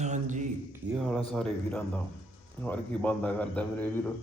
ਹਾਂਜੀ, ਕੀ ਹਾਲ ਆ ਸਾਰੇ ਵੀਰਾਂ ਦਾ? ਹੋਰ ਕੀ ਬੰਦਾ ਕਰਦਾ ਮੇਰੇ ਵੀਰੋ?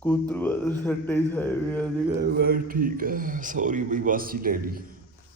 ਕੁਤਰਵਾ ਸੱਟੇ ਸਾਹਿਬ ਅੱਜ ਕੱਲ ਬਸ ਠੀਕ ਆ। ਸੌਰੀ ਬਈ, ਬਸ ਹੀ ਲੈ ਲਈ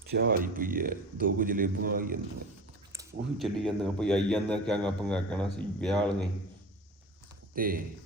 ਚਾਹ ਹੀ ਪਈ ਹੈ ਦੋ ਕੁ ਜਲੇਬੀਆਂ ਆਈ ਜਾਂਦੀਆਂ। ਉਹੀ ਚੱਲੀ ਜਾਂਦਾ ਪਈ ਆਈ ਜਾਂਦਾ ਕਿਆਂਗਾ ਪੰਗਾ ਕਹਿਣਾ ਸੀ, ਵਿਆਹ ਵਾਲੀਆਂ ਹੀ। ਤੇ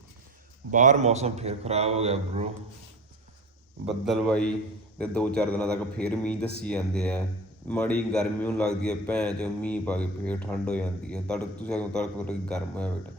ਬਾਹਰ ਮੌਸਮ ਫੇਰ ਖਰਾਬ ਹੋ ਗਿਆ ਬ్రో ਬੱਦਲਵਾਈ ਤੇ ਦੋ ਚਾਰ ਦਿਨਾਂ ਤੱਕ ਫੇਰ ਮੀਂਹ ਦੱਸੀ ਜਾਂਦੇ ਆ। ਮਾੜੀ ਗਰਮੀ ਹੋਣ ਲੱਗਦੀ ਹੈ ਭੈਂ ਚ ਮੀਂਹ ਪਾ ਕੇ ਫੇਰ ਠੰਡ ਹੋ ਜਾਂਦੀ ਹੈ। ਤੜਕ ਤੁਸੀਂ ਆਖੋ ਤੜਕ ਤੜਕ ਗਰਮ ਹੋਇਆ ਬੇਟਾ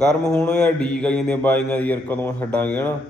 ਗਰਮ ਹੋਣ ਹੋਇਆ ਡੀਕ ਆਈ ਜਾਂਦੀਆਂ ਬਾਈਆਂ ਦੀ ਯਾਰ ਕਦੋਂ ਛੱਡਾਂਗੇ ਹਨਾ?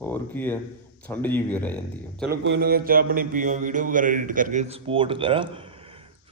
ਹੋਰ ਕੀ ਹੈ ਠੰਡ ਜੀ ਵੀ ਰਹਿ ਜਾਂਦੀ ਹੈ। ਚਲੋ ਕੋਈ ਨਾ ਚਾਹ ਆਪਣੀ ਪੀਓ ਵੀਡੀਓ ਵਗੈਰਾ ਐਡਿਟ ਕਰਕੇ ਸਪੋਰਟ ਕਰਾਂ।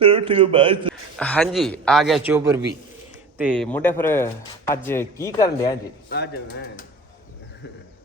ਫਿਰ ਉੱਠ ਕੇ ਬਾਅਦ ਹਾਂਜੀ ਆ ਗਿਆ ਚੋਬਰ ਵੀ। ਤੇ ਮੁੰਡੇ ਫਿਰ ਅੱਜ ਕੀ ਕਰਨ ਲਿਆ ਜੀ? ਅੱਜ ਮੈਂ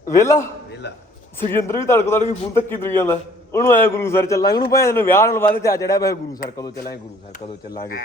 ਵੇਲਾ ਵੇਲਾ ਸੁਖਿੰਦਰ ਵੀ ਤੜਕ ਤੜਕ ਫੋਨ ਤੱਕੀ ਤੁਰ ਜਾਂਦਾ। ਉਹਨੂੰ ਆਇਆ ਗੁਰੂ ਸਰ ਚੱਲਾਂਗੇ ਉਹਨੂੰ ਭਾਵੇਂ ਵਿਆਹ ਨਾਲ ਤੇ ਆ ਜਿਹੜਾ ਭਾਵੇਂ ਗੁਰੂ ਸਰ ਕਦੋਂ ਚੱਲਾਂਗੇ ਗੁਰੂ ਸਰ ਕਦੋਂ ਚੱਲਾਂਗੇ।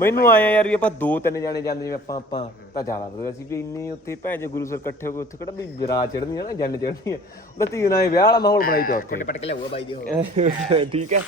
ਮੈਨੂੰ ਆਇਆ ਯਾਰ ਵੀ ਆਪਾਂ ਦੋ ਤਿੰਨ ਜਾਣੇ ਜਾਂਦੇ ਜਿਵੇਂ ਆਪਾਂ ਆਪਾਂ ਤਾਂ ਜ਼ਿਆਦਾ ਵਧੀਆ ਸੀ ਵੀ ਇੰਨੀ ਉੱਥੇ ਭੈਣ ਜੇ ਗੁਰੂ ਸਰ ਇਕੱਠੇ ਹੋ ਕੇ ਉੱਥੇ ਕਿਹੜਾ ਵੀ ਜਰਾ ਚੜਨੀ ਹੈ ਨਾ ਜੰਨ ਚੜਨੀ ਹੈ ਉਹਦਾ ਧੀ ਨਾਲ ਵਿਆਹ ਵਾਲਾ ਮਾਹੌਲ ਬਣਾਈ ਪਿਆ ਉੱਥੇ। ਪਟਕ ਲਿਆਊਗਾ ਬਾਈ ਦੀ ਹੋ ਠੀਕ ਹੈ।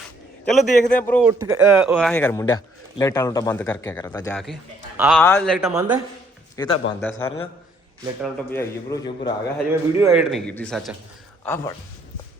ਚਲੋ ਦੇਖਦੇ ਆਂ ਪਰ ਉੱਠ ਆਏ ਕਰ ਮੁੰਡਿਆ ਲਾਈਟਾਂ ਨੂੰ ਤਾਂ ਬੰਦ ਕਰਕੇ ਕਰਦਾ ਜਾ ਕੇ। ਆ ਲਾਈਟਾਂ ਬੰਦ ਹੈ ਇਹ ਤਾਂ ਬੰਦ ਹੈ ਸਾਰੀਆਂ। ਲਾਈਟਾਂ ਨੂੰ ਤਾਂ ਭਜਾਈਏ ਬਰੋ ਚੁੱਪ ਆ ਗਿਆ। ਹਜੇ ਮੈਂ ਵੀਡੀਓ ਐਡਿਟ ਨਹੀਂ ਕੀਤੀ ਸੱਚ। ਆ ਫੜ।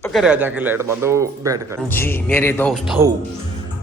ਉਹ ਘਰੇ ਜਾ ਕੇ ਲਾਈਟ ਬੰਦ, ਉਹ ਬੈਠ ਕਰ। ਜੀ, ਮੇਰੇ ਦੋਸਤ, ਹੋ।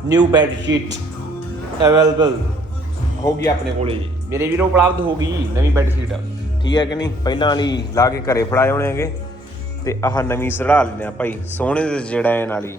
ਨਿਊ ਬੈੱਡ ਸ਼ੀਟ ਅਵੇਲੇਬਲ ਹੋ ਗਈ ਆਪਣੇ ਕੋਲੇ ਜੀ। ਮੇਰੇ ਵੀਰੋ ਉਪਲਬਧ ਹੋ ਗਈ ਨਵੀਂ ਬੈੱਡ ਸ਼ੀਟ ਠੀਕ ਹੈ ਕਿ ਨਹੀਂ? ਪਹਿਲਾਂ ਵਾਲੀ ਲਾ ਕੇ ਘਰੇ ਫੜਾ ਜਾਣੇ ਹੈਗੇ। ਤੇ ਆਹ ਨਵੀਂ ਸੜਾ ਲੈਂਦੇ ਆ ਭਾਈ। ਸੋਹਣੇ ਦੇ ਜਿਹੜਾ ਇਹ ਨਾਲੀ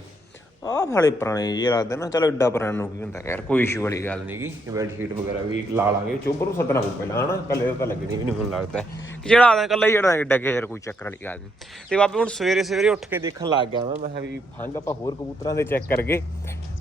ਆਹ ਵਾਲੇ ਪੁਰਾਣੇ ਜੇ ਲੱਗਦਾ ਨਾ, ਚਲੋ ਏਡਾ ਪੁਰਾਣਾ ਨੂੰ ਕੀ ਹੁੰਦਾ ਯਾਰ, ਕੋਈ ਇਸ਼ੂ ਵਾਲੀ ਗੱਲ ਨਹੀਂਗੀ ਬੈੱਡ ਸ਼ੀਟ ਵਗੈਰਾ ਵੀ ਲਾ ਲਾਂਗੇ ਚੋਬਰ ਨੂੰ ਸੱਦਣਾ ਪਊ ਪਹਿਲਾਂ, ਹਨਾ? ਕੱਲੇ ਤਾਂ ਲੱਗਣੀ ਵੀ ਨਹੀਂ ਹੁਣ ਲੱਗਦਾ ਕਿ ਜਿਹੜਾ ਆਦਾ ਕੱਲਾ ਹੀ ਜਿਹੜਾ ਡੱਗੇ ਯਾਰ ਕੋਈ ਚੱਕਰ ਵਾਲੀ ਗੱਲ ਨਹੀਂ ਤੇ ਬਾਬੇ ਹੁਣ ਸਵੇਰੇ ਸਵੇਰੇ ਉੱਠ ਕੇ ਦੇਖਣ ਲੱਗ ਗਿਆ ਮੈਂ ਮੈਂ ਕਿਹਾ ਵੀ ਫੰਗ ਆਪਾਂ ਹੋਰ ਕਬੂਤਰਾਂ ਦੇ ਚੈੱਕ ਕਰਗੇ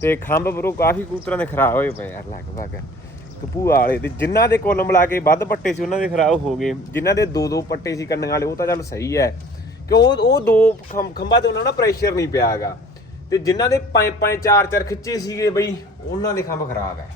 ਤੇ ਖੰਭ ਬਰੋ ਕਾਫੀ ਕਬੂਤਰਾਂ ਦੇ ਖਰਾਬ ਹੋਏ ਪਏ ਯਾਰ, ਲਗਭਗ। ਕਪੂਆ ਵਾਲੇ ਤੇ ਜਿਨ੍ਹਾਂ ਦੇ ਕੋਲ ਮਿਲਾ ਕੇ ਵੱਧ ਪੱਟੇ ਸੀ, ਉਹਨਾਂ ਦੇ ਖਰਾਬ ਹੋ ਗਏ। ਜਿਨ੍ਹਾਂ ਦੇ ਦੋ ਦੋ ਪੱਟੇ ਸੀ ਕੰਨਾਂ ਵਾਲੇ, ਉਹ ਤਾਂ ਚੱਲ ਸਹੀ ਹੈ। ਕਿ ਉਹ ਉਹ ਦੋ ਖੰਭ- ਖੰਭਾਂ ਤੇ ਉਹਨਾਂ ਨਾਲ ਪ੍ਰੈਸ਼ਰ ਨਹੀਂ ਪਿਆਗਾ ਤੇ ਜਿਨ੍ਹਾਂ ਦੇ ਪੰਜ ਪੰਜ, ਚਾਰ ਚਾਰ ਖਿੱਚੇ ਸੀਗੇ ਬਈ, ਉਹਨਾਂ ਦੇ ਖੰਭ ਖਰਾਬ ਹੈ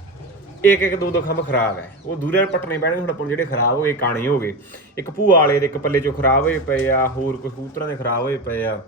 ਇੱਕ ਇੱਕ, ਦੋ ਦੋ ਖੰਭ ਖਰਾਬ ਹੈ ਉਹ ਦੂਰੇ ਪੱਟਣੇ ਪੈਣਗੇ, ਹੁਣ ਆਪਾਂ ਨੂੰ ਜਿਹੜੇ ਖਰਾਬ ਹੋਏ ਕਾਣੇ ਹੋ ਗਏ। ਇੱਕ ਭੂਆ ਵਾਲੇ ਦੇ, ਇੱਕ ਪੱਲੇ ਚੋਂ ਖਰਾਬ ਹੋਏ ਪਏ ਆ, ਹੋਰ ਕੋਈ ਕਬੂਤਰਾਂ ਦੇ ਖਰਾਬ ਹੋਏ ਪਏ ਆ।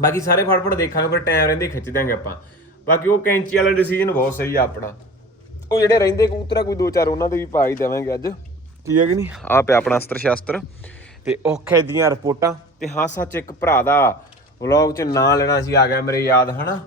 ਬਾਕੀ ਸਾਰੇ ਫੜ ਫੜ ਦੇਖਾਂਗੇ, ਪਰ ਟਾਈਮ ਰਹਿੰਦੇ ਖਿੱਚ ਦਾਂਗੇ ਆਪਾਂ। ਬਾਕੀ ਉਹ ਕੈਂਚੀ ਵਾਲਾ ਡਿਸੀਜਨ ਬਹੁਤ ਸਹੀ ਆ ਆਪਣਾ। ਉਹ ਜਿਹੜੇ ਰਹਿੰਦੇ ਕਬੂਤਰ ਕੋਈ ਦੋ ਚਾਰ ਉਹਨਾਂ ਦੇ ਵੀ ਪਾ ਹੀ ਦੇਵਾਂਗੇ ਅੱਜ। ਠੀਕ ਹੈ ਕਿ ਨਹੀਂ? ਆ ਪਿਆ ਆਪਣਾ ਅਸਤਰ ਸ਼ਾਸਤਰ ਤੇ ਔਖੇ ਦੀਆਂ ਰਿਪੋਰਟਾਂ। ਤੇ ਹਾਂ, ਸੱਚ ਇੱਕ ਭਰਾ ਦਾ ਵਲੌਗ 'ਚ ਨਾਂ ਲੈਣਾ ਸੀ, ਆ ਗਿਆ ਮੇਰੇ ਯਾਦ, ਹਨਾ?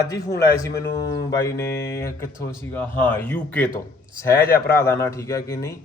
ਅੱਜ ਹੀ ਫੋਨ ਲਾਇਆ ਸੀ ਮੈਨੂੰ ਬਾਈ ਨੇ, ਕਿੱਥੋਂ ਸੀਗਾ? ਹਾਂ ਯੂਕੇ ਤੋਂ। ਸਹਿਜ ਹੈ ਭਰਾ ਦਾ ਨਾਂ, ਠੀਕ ਹੈ ਕਿ ਨਹੀਂ?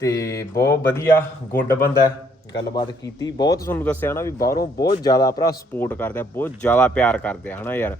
ਤੇ ਬਹੁਤ ਵਧੀਆ, ਗੁੱਡ ਬੰਦਾ ਗੱਲਬਾਤ ਕੀਤੀ। ਬਹੁਤ ਤੁਹਾਨੂੰ ਦੱਸਿਆ ਨਾ ਵੀ ਬਾਹਰੋਂ ਬਹੁਤ ਜ਼ਿਆਦਾ ਭਰਾ ਸਪੋਰਟ ਕਰਦੇ ਆ, ਬਹੁਤ ਜ਼ਿਆਦਾ ਪਿਆਰ ਕਰਦੇ ਆ, ਹਨਾ ਯਾਰ?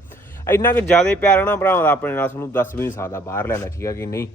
ਇੰਨਾ ਕਿ ਜ਼ਿਆਦਾ ਪਿਆਰ ਨਾ ਭਰਾਵਾਂ ਦਾ, ਆਪਣੇ ਨਾਲ ਤੁਹਾਨੂੰ ਦੱਸ ਵੀ ਨਹੀਂ ਸਕਦਾ, ਬਾਹਰ ਲੈਂਦਾ ਠੀਕ ਹੈ ਕਿ ਨਹੀਂ?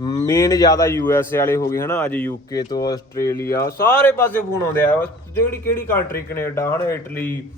ਮੇਨ ਜ਼ਿਆਦਾ ਯੂ ਐਸ ਏ ਵਾਲੇ ਹੋ ਗਏ ਹਨਾ, ਅੱਜ ਯੂਕੇ ਤੋਂ ਆਸਟ੍ਰੇਲੀਆ, ਸਾਰੇ ਪਾਸੇ ਫੋਨ ਆਉਂਦੇ ਆ, ਬਸ ਜਿਹੜੀ ਕਿਹੜੀ ਕੰਟਰੀ ਕੈਨੇਡਾ ਹਨਾ, ਇਟਲੀ,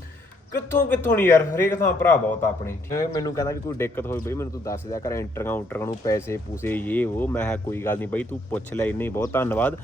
ਕਿੱਥੋਂ ਕਿੱਥੋਂ ਨਹੀਂ ਯਾਰ, ਹਰੇਕ ਥਾਂ ਭਰਾ ਬਹੁਤ ਆ ਆਪਣੇ ਇਹ ਮੈਨੂੰ ਕਹਿੰਦਾ ਵੀ ਕੋਈ ਦਿੱਕਤ ਹੋਈ ਬਈ, ਮੈਨੂੰ ਤੂੰ ਦੱਸ ਦਿਆ ਕਰ, ਐਂਟਰੀਆਂ ਉਂਟਰੀਆਂ ਨੂੰ ਪੈਸੇ ਪੂਸੇ ਇਹ ਉਹ ਮੈਂ ਕਿਹਾ ਕੋਈ ਗੱਲ ਨਹੀਂ ਬਈ, ਤੂੰ ਪੁੱਛ ਲੈ ਇੰਨੇ, ਬਹੁਤ ਧੰਨਵਾਦ।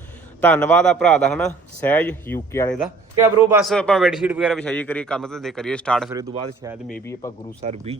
ਧੰਨਵਾਦ ਆ ਭਰਾ ਦਾ ਹਨਾ, ਸਹਿਜ ਯੂਕੇ ਵਾਲੇ ਦਾ। ਕਿ ਬ్రో ਬਸ ਆਪਾਂ ਬੈੱਡ ਸ਼ੀਟ ਵਗੈਰਾ ਵਿਛਾਈਏ, ਕਰੀਏ ਕੰਮ ਤੇ ਦੇ ਕਰੀਏ ਸਟਾਰਟ ਫਿਰ, ਇਹ ਤੋਂ ਬਾਅਦ ਸ਼ਾਇਦ ਮੇਬੀ ਆਪਾਂ ਗੁਰੂ ਸਰ ਵੀ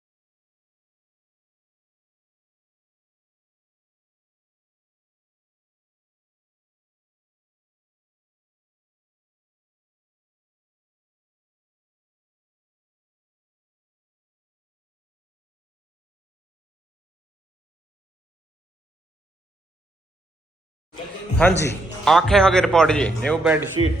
ਹਾਂਜੀ। ਆਖੇ ਹਗੇ ਰਿਪੋਰਟ ਜੀ। ਨਿਊ ਬੈੱਡ ਸ਼ੀਟ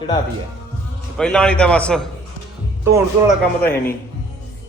ਚੜਾਦੀ ਹੈ। ਪਹਿਲਾਂ ਵਾਲੀ ਤਾਂ ਬਸ ਧੋਣ ਧੋਣ ਵਾਲਾ ਕੰਮ ਤਾਂ ਹੈ ਨਹੀਂ।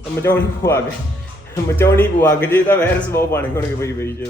ਤੇ ਮਚਾਉਣੀ ਕੇ ਮਚਾਉਣੀ ਪਵਾ ਕੇ ਜੇ ਤਾਂ ਵਾਇਰਸ ਬਹੁਤ ਬਣ ਗਏ ਬਈ ਬਈ ਜੇ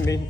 ਨਹੀਂ।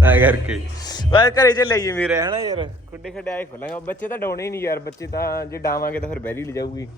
ਤਾਂ ਕਰਕੇ। ਮੈਂ ਘਰੇ ਚ ਲਈਏ ਮੇਰੇ ਹਨਾ ਯਾਰ। ਖੁੱਡੇ ਖੱਡੇ ਆਏ ਖੋਲਾਂਗੇ। ਬੱਚੇ ਤਾਂ ਡਾਉਣੇ ਹੀ ਨਹੀਂ ਯਾਰ। ਬੱਚੇ ਤਾਂ ਜੇ ਡਾਵਾਂਗੇ ਤਾਂ ਫਿਰ ਬੈਲੀ ਲੈ ਜਾਊਗੀ।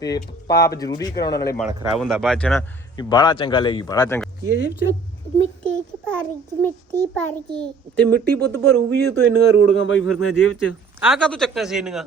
ਤੇ ਪਾਪ ਜ਼ਰੂਰੀ ਕਰਾਉਣ ਨਾਲੇ ਮਨ ਖਰਾਬ ਹੁੰਦਾ ਬਾਅਦ ਚ ਨਾ। ਵੀ ਬਾਹਲਾ ਚੰਗਾ ਲੈਗੀ ਬਾਹਲਾ ਚੰਗਾ। ਕੀ ਹੈ ਜੀ ਚ ਮਿੱਟੀ ਚ ਭਰ ਗਈ ਮਿੱਟੀ ਭਰ ਗਈ। ਤੇ ਮਿੱਟੀ ਪੁੱਤ ਭਰੂਗੀ ਜੇ ਤੂੰ ਇੰਨੀਆਂ ਰੋੜੀਆਂ ਪਾਈ ਫਿਰਦੀਆਂ ਜੇਬ 'ਚ? ਆਹ ਕਾ ਤੂੰ ਚੱਕਾਂ ਸੀ ਇੰਨੀਆਂ?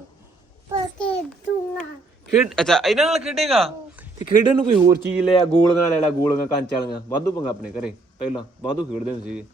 ਪਕੇ ਦੂੰਗਾ ਖੇਡ ਅੱਛਾ ਇਹਨਾਂ ਨਾਲ ਖੇਡੇਗਾ? ਤੇ ਖੇਡਣ ਨੂੰ ਕੋਈ ਹੋਰ ਚੀਜ਼ ਲੈ ਆ ਗੋਲੀਆਂ ਲੈ ਲੈ ਗੋਲੀਆਂ ਕੰਚ ਵਾਲੀਆਂ। ਵਾਧੂ ਪੰਗਾ ਆਪਣੇ ਘਰੇ ਪਹਿਲਾਂ। ਵਾਧੂ ਖੇਡਦੇ ਹੁੰਦੇ ਸੀਗੇ।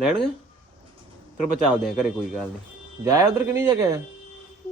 ਲੈਣਗੇ? ਫਿਰ ਬਚਾਲਦੇ ਆ ਘਰੇ ਕੋਈ ਗੱਲ ਨਹੀਂ। ਜਾਇਆ ਉਧਰ ਕਿ ਨਹੀਂ ਜਾ ਕੇ ਆਇਆ?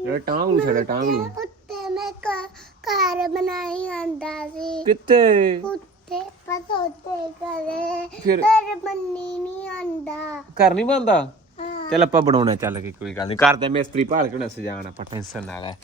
ਜਿਹੜਾ ਟਾਂਗ ਨੂੰ ਛੜਾ ਟਾਂਗ ਨੂੰ ਉੱਤੇ ਮੈਂ ਘ- ਘਰ ਬਣਾਈ ਆਂਦਾ ਸੀ। ਕਿੱਥੇ? ਉੱਤੇ ਪਸੋਤੇ ਕਰੇ। ਫਿਰ- ਪਰ ਮੰਨੀ ਨਹੀਂ ਆਂਦਾ। ਘਰ ਨਹੀਂ ਬੰਦਾ ਹਾਂ। ਚੱਲ ਆਪਾਂ ਬਣਾਉਣਾ ਚੱਲ ਕੇ ਕੋਈ ਗੱਲ ਨਹੀਂ ਕਰਦੇ ਮਿਸਤਰੀ ਭਾਲ ਕੇ ਨਾ ਸਜਾਣ ਆਪਾਂ ਟੈਨਸ਼ਨ ਨਾ ਲੈ।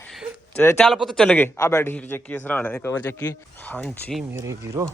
ਤੇ ਚੱਲ ਪੁੱਤ ਚੱਲ ਗਏ। ਆ ਬੈਡ ਸ਼ੀਟ ਚੱਕੀ ਸਰਾਣਾ ਦੇ ਕਵਰ ਚੱਕੀ ਹਾਂਜੀ ਮੇਰੇ ਵੀਰੋ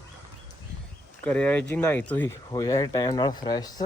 ਕਰਿਆ ਜੀ ਨਾਈ ਤੁਸੀਂ ਹੋਇਆ ਟਾਈਮ ਨਾਲ ਫਰੈਸ਼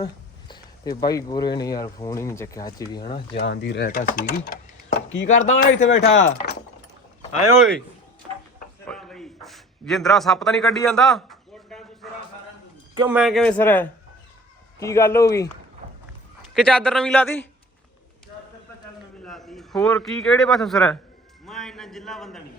ਤੇ ਬਾਈ ਗੋਰੇ ਨੇ ਯਾਰ ਫੋਨ ਹੀ ਨਹੀਂ ਚੱਕਿਆ ਅੱਜ ਵੀ ਹਨਾ? ਜਾਨ ਦੀ ਰਹਿਤਾ ਸੀਗੀ। ਕੀ ਕਰਦਾ ਓਏ ਇੱਥੇ ਬੈਠਾ? ਆਏ ਓਏ। ਜਿੰਦਰਾ ਸੱਪ ਤਾਂ ਨਹੀਂ ਕੱਢੀ ਜਾਂਦਾ? ਕਿਉਂ ਮੈਂ ਕਿਵੇਂ ਸਰ ਹੈ ਕੀ ਗੱਲ ਹੋ ਗਈ? ਕਿ ਚਾਦਰ ਨਵੀਂ ਲਾਤੀ? ਹੋਰ ਕੀ ਕਿਹੜੇ ਪਾਸੋਂ ਸਰ ਹੈ ਮੈਂ ਇੰਨਾ ਜਿੱਲਾ ਬੰਦਾ ਨਹੀਂ।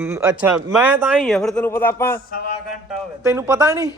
ਮ, ਅੱਛਾ ਮੈਂ ਤਾਂ ਹੀ ਆ ਫਿਰ ਤੈਨੂੰ ਪਤਾ ਆਪਾਂ ਸਵਾ ਘੰਟਾ ਹੋ ਗਿਆ। ਤੈਨੂੰ ਪਤਾ ਨਹੀਂ?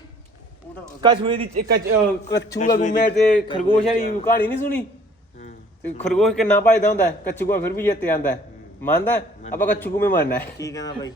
ਕਛੂਏ ਦੀ ਚ- ਕਛ- ਅਹ ਕੱਛੂ ਦਾ ਗੁੰਮੇ ਤੇ ਖਰਗੋਸ਼ ਵਾਲੀ ਕਹਾਣੀ ਨਹੀਂ ਸੁਣੀ? ਤੇ ਖਰਗੋਸ਼ ਕਿੰਨਾ ਭਜਦਾ ਹੁੰਦਾ ਹੈ, ਕੱਛੂਆ ਫਿਰ ਵੀ ਜਿੱਤ ਜਾਂਦਾ ਹੈ। ਮੰਨਦਾ ਹੈ? ਆਪਾਂ ਕੱਛੂ ਗੁੰਮੇ ਮੰਨਣਾ ਹੈ। ਕੀ ਕਹਿੰਦਾ ਬਾਈ?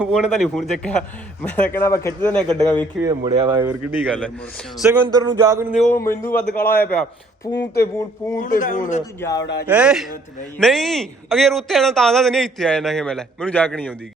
ਉਹਨੇ ਤਾਂ ਨਹੀਂ ਫੋਨ ਚੱਕਿਆ। ਮੈਂ ਤਾਂ ਕਹਿੰਦਾ ਮੈਂ ਖਿੱਚਦੇ ਨੇ ਗੱਡੀਆਂ ਵੇਖੀ ਵੀ ਮੁੜਿਆ ਵਾ ਹੋਰ ਕਿੱਡੀ ਗੱਲ ਹੈ ਸਿਕੰਦਰ ਨੂੰ ਜਾ ਕੇ ਦੇ ਉਹ ਮੈਨੂੰ ਵੱਧ ਕਾਲਾ ਆਇਆ ਪਿਆ। ਫੋਨ ਤੇ ਫੋਨ ਫੋਨ ਤੇ ਫੋਨ। ਤੂੰ? ਜੀ ਉੱਥੇ ਬਹਿ ਨਹੀਂ ਅਗੇ ਉੱਥੇ ਆਣਾ ਤਾਂ ਦਾ ਨਹੀਂ ਇੱਥੇ ਆਇਆ ਨਾ ਕਿ ਮੈਂ ਲੈ। ਮੈਨੂੰ ਜਾ ਕੇ ਨਹੀਂ ਆਉਂਦੀ।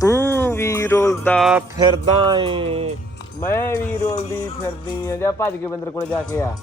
ਤੂੰ ਵੀ ਰੋਲਦਾ ਫਿਰਦਾ ਏ। ਮੈਂ ਵੀ ਰੋਲਦੀ ਫਿਰਦੀ ਆ, ਜਾਂ ਭੱਜ ਕੇ ਬੰਦਰ ਕੋਲ ਜਾ ਕੇ ਆ।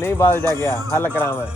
ਨਹੀਂ ਬਾਲ ਜਾ ਗਿਆ ਹੱਲ ਕਰਾਂ ਮੈਂ।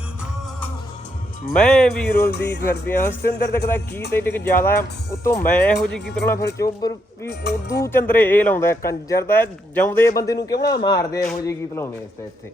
ਮੈਂ ਵੀ ਰੁਲਦੀ ਫਿਰਦੀ ਆ। ਹਸਤਿੰਦਰ ਦੇ ਕਦਾ ਗੀਤ ਏਡੇ ਕਿ ਜ਼ਿਆਦਾ ਉਤੋਂ ਮੈਂ ਇਹੋ ਜਿਹੀ ਗੀਤ ਲਾਉਣਾ ਫਿਰ ਚੋਬਰ ਵੀ ਉਦੋਂ ਚੰਦਰੇ ਇਹ ਲਾਉਂਦਾ ਕੰਜਰ ਦਾ। ਜਾਉਂਦੇ ਬੰਦੇ ਨੂੰ ਕਿਉਂ ਨਾ ਮਾਰਦੇ ਇਹੋ ਜਿਹੇ ਗੀਤ ਲਾਉਣੇ ਇਸ ਤੇ ਇੱਥੇ।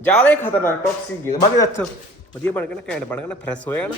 ਜ਼ਿਆਦਾ ਹੀ ਖਤਰਨਾਕ ਟੌਕਸਿਕ ਗੀਤ। ਬਾਕੀ ਦੱਸ, ਵਧੀਆ ਬਣ ਕੇ ਨਾ ਕੈਂਟ ਬਣ ਕੇ ਨਾ ਫਰੈਸ਼ ਹੋਇਆ ਨਾ।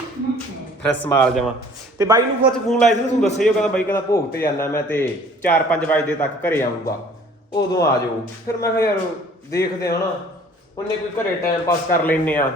ਫਰੈਸ਼ ਮਾਲ ਜਾਵਾਂ ਤੇ ਬਾਈ ਨੂੰ ਖੁਦ ਫੋਨ ਲਾਇਆ ਸੀ ਨਾ ਤੁਹਾਨੂੰ ਦੱਸਿਓ, ਕਹਿੰਦਾ ਬਾਈ ਕਹਿੰਦਾ ਭੋਗ ਤੇ ਜਾਣਾ ਮੈਂ ਤੇ 4-5 ਵਜੇ ਤੱਕ ਘਰੇ ਆਉਂਗਾ ਉਦੋਂ ਆ ਜਾਓ। ਫਿਰ ਮੈਂ ਕਿਹਾ ਯਾਰ ਦੇਖਦੇ ਹਾਂ ਨਾ। ਉਹਨੇ ਕੋਈ ਘਰੇ ਟਾਈਮ ਪਾਸ ਕਰ ਲੈਨੇ ਆ।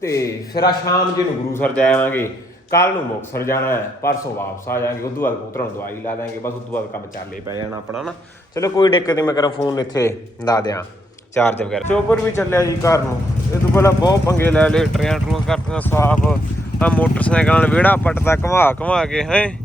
ਤੇ ਫਿਰ ਆ ਸ਼ਾਮ ਜੀ ਨੂੰ ਗੁਰੂਸਰ ਜਾਵਾਂਗੇ ਕੱਲ ਨੂੰ ਮੁਕਤਸਰ ਜਾਣਾ ਹੈ, ਪਰਸੋਂ ਵਾਪਸ ਆ ਜਾਾਂਗੇ ਉਦੋਂ ਬਾਅਦ ਕਬੂਤਰਾਂ ਨੂੰ ਦਵਾਈ ਲਾ ਦਾਂਗੇ ਬਸ ਉਦੋਂ ਬਾਅਦ ਕੰਮ ਚੱਲੇ ਪੈ ਜਾਣਾ ਆਪਣਾ ਨਾ। ਚਲੋ ਕੋਈ ਦਿੱਕਤ ਨਹੀਂ, ਮੈਂ ਕਰਾਂ ਫੋਨ ਇੱਥੇ ਲਾ ਦਿਆਂ। ਚਾਰਜ ਵਗੈਰਾ। ਚੋਪਰ ਵੀ ਚੱਲਿਆ ਜੀ ਘਰ ਨੂੰ। ਇਹ ਤੋਂ ਪਹਿਲਾਂ ਬਹੁਤ ਪੰਗੇ ਲੈ ਲਏ ਟਰੀਆਂ ਟਰੂਆਂ ਕਰਤੀਆਂ, ਸਾਫ਼। ਆ ਮੋਟਰਸਾਈਕਲ ਵਿਹੜਾ ਪੱਟਦਾ ਘੁਮਾ ਘੁਮਾ ਕੇ, ਹੈ।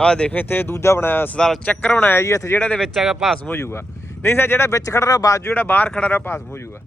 ਆਹ ਦੇਖੋ ਇੱਥੇ ਦੂਜਾ ਬਣਾਇਆ ਸਦਾ ਚੱਕਰ ਬਣਾਇਆ ਜੀ ਇੱਥੇ, ਜਿਹੜਾ ਦੇ ਵਿੱਚ ਹੈਗਾ ਭਾਸਮ ਹੋ ਜਾਊਗਾ। ਨਹੀਂ ਸਰ, ਜਿਹੜਾ ਵਿੱਚ ਖੜਾ ਰਿਹਾ ਬਾਜੂ ਜਿਹੜਾ ਬਾਹਰ ਖੜਾ ਰਿਹਾ ਭਾਸਮ ਹੋ ਜਾਊਗਾ।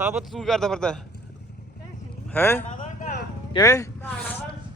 ਹਾਂ ਪੁੱਤ, ਤੂੰ ਕਰਦਾ ਫਿਰਦਾ? ਹੈ? ਕਿਵੇਂ?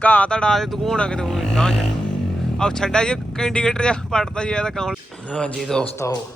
ਘਾਹ ਤਾਂ ਡਾ ਦੇ, ਤੂੰ ਕੋਣਾ ਕਿਤੇ? ਹੁਣ ਗਾਂ ਛੱਡ ਆਹ ਛੱਡਿਆ ਜੀ ਇੰਡੀਕੇਟਰ ਜਿਹਾ ਪੜਦਾ ਜੀ, ਇਹਦਾ ਕੰਮ ਹਾਂਜੀ ਦੋਸਤੋ,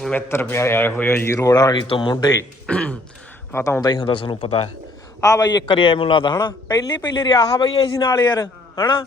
ਮਿੱਤਰ ਪਿਆਰੇ ਆਏ ਹੋਏ ਜੀ, ਰੋੜਾ ਵਾਲੀ ਤੋਂ ਮੁੰਡੇ। ਆ ਤਾਂ ਆਉਂਦਾ ਹੀ ਹੁੰਦਾ ਤੁਹਾਨੂੰ ਪਤਾ ਹੈ। ਆ ਬਾਈ, ਇੱਕ ਰਿਆ ਮੈਨੂੰ ਲੱਗਦਾ, ਹਨਾ? ਪਹਿਲੀ ਪਹਿਲੀ ਰਿਆ ਆ ਬਾਈ ਐਸੀ ਨਾਲ ਯਾਰ, ਹਨਾ?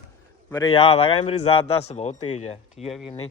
ਮੇਰੇ ਯਾਦ ਆ ਗਿਆ ਮੇਰੀ ਜ਼ਾਤ ਦੱਸ ਬਹੁਤ ਤੇਜ਼ ਹੈ ਠੀਕ ਹੈ ਕਿ ਨਹੀਂ?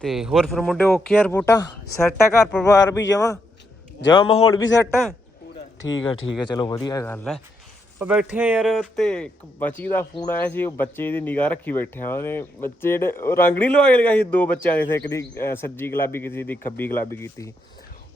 ਤੇ ਹੋਰ ਫਿਰ ਮੁੰਡੇ ਓਕੇ ਆ ਰਿਪੋਰਟਾਂ? ਸੈੱਟ ਹੈ ਘਰ ਪਰਿਵਾਰ ਵੀ ਜਮਾ? ਜਮਾ ਮਾਹੌਲ ਵੀ ਸੈੱਟ ਹੈ ਠੀਕ ਹੈ ਠੀਕ ਹੈ ਚਲੋ ਵਧੀਆ ਗੱਲ ਹੈ। ਉਹ ਬੈਠੇ ਆ ਯਾਰ ਤੇ ਇੱਕ ਬੱਚੀ ਦਾ ਫੋਨ ਆਇਆ ਸੀ ਉਹ ਬੱਚੇ ਦੀ ਨਿਗਾਹ ਰੱਖੀ ਬੈਠੇ ਆ ਉਹਨੇ। ਬੱਚੇ ਜਿਹੜੇ ਉਹ ਰੰਗ ਨਹੀਂ ਲਵਾਏ ਲਗਾ ਸੀ ਦੋ ਬੱਚਿਆਂ ਦੇ ਸੀ ਇੱਕ ਦੀ ਅਹ, ਸੱਜੀ ਗੁਲਾਬੀ ਕੀਤੀ ਦੀ ਖੱਬੀ ਗੁਲਾਬੀ ਕੀਤੀ ਸੀ।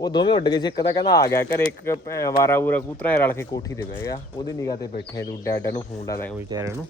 ਉਹ ਦੋਵੇਂ ਉੱਡ ਗਏ ਸੀ ਇੱਕ ਤਾਂ ਕਹਿੰਦਾ ਆ ਗਿਆ ਘਰੇ ਇੱਕ ਭੈਣ ਵਾਰਾ ਵੂਰਾ ਕੂਤਰਾ ਰਲ ਕੇ ਕੋਠੀ ਤੇ ਬਹਿ ਗਿਆ। ਉਹਦੀ ਨਿਗਾਹ ਤੇ ਬੈਠੇ ਤੂੰ ਡੈਡਾ ਨੂੰ ਫੋਨ ਲਾਦਾ ਉਹ ਵਿਚਾਰੇ ਨੂੰ।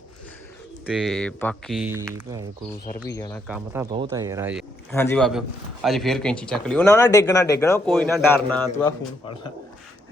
ਤੇ ਬਾਕੀ ਭੈਣ ਗੁਰੂ ਸਰ ਵੀ ਜਾਣਾ ਕੰਮ ਤਾਂ ਬਹੁਤ ਆ ਯਾਰ ਅਜੇ ਹਾਂਜੀ ਬਾਬਿਓ ਅੱਜ ਫੇਰ ਕੈਂਚੀ ਚੱਕ ਲਈ। ਉਹਨਾਂ ਨਾਲ ਡੇਗਣਾ ਡੇਗਣਾ ਕੋਈ ਨਾ ਡਰਨਾ ਤੂੰ ਆ ਫੋਨ ਫੜ ਲੈ।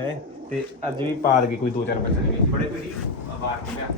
ਹੈ? ਤੇ ਅੱਜ ਵੀ ਪਾ ਦੇ ਕੋਈ ਦੋ ਚਾਰ ਬੱਚੇ ਨੇ। ਬੜੇ ਪੀੜੀ ਮਾਰ ਕੇ ਲਿਆ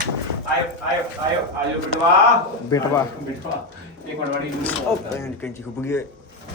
ਆਇਓ ਆਇਓ ਆਇਓ ਆਇਓ ਬਿਟਵਾ। ਬਿਟਵਾ। ਬਿਟਵਾ ਇੱਕ ਮਿੰਟ ਵਾੜੀ ਉਹ ਪੈਂਟ ਕੈਂਚੀ ਖੁੱਪ ਗਈ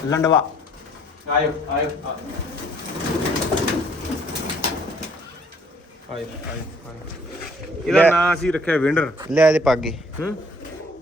ਲੰਡਵਾ। ਆਇਓ ਆਇਓ ਆ- ਆਇਓ ਆਇਓ ਆਇਓ ਇਹਦਾ ਨਾਂ ਅਸੀਂ ਰੱਖਿਆ ਵਿੰਡਰ। ਲੈ ਦੇ ਪਾਗੇ। ਹੂੰ?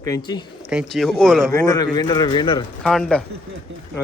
ਕੈਂਚੀ? ਕੈਂਚੀ ਉਹ ਲਾ ਵਿੰਡਰ ਵਿੰਡਰ ਵਿੰਡਰ। ਖੰਡ। ਆ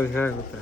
ਦੇਖਿਆ ਕੁੱਤਾ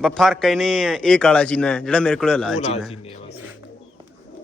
ਬਾ ਫ਼ਰਕ ਹੀ ਨਹੀਂ ਹੈ ਇਹ ਕਾਲਾ ਚੀਨਾ ਹੈ ਜਿਹੜਾ ਮੇਰੇ ਕੋਲ ਲਾਲ ਚੀਨਾ ਹੈ।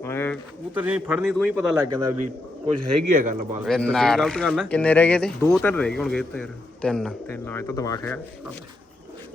ਮੈਂ ਕਬੂਤਰ ਨਹੀਂ ਫੜਨੀ ਤੂੰ ਹੀ ਪਤਾ ਲੱਗ ਜਾਂਦਾ ਵੀ ਕੁਝ ਹੈਗੀ ਆ ਗੱਲ ਬਾਤ। ਗਲਤ ਗੱਲ ਹੈ। ਕਿੰਨੇ ਰਹਿ ਗਏ ਤੇ ਦੋ ਤਿੰਨ ਰਹਿ ਗਏ ਹੁਣ ਗਏ ਤੇ ਯਾਰ। ਤਿੰਨ। ਤੇ ਨਾ ਤਾਂ ਦਵਾ ਖਾਇਆ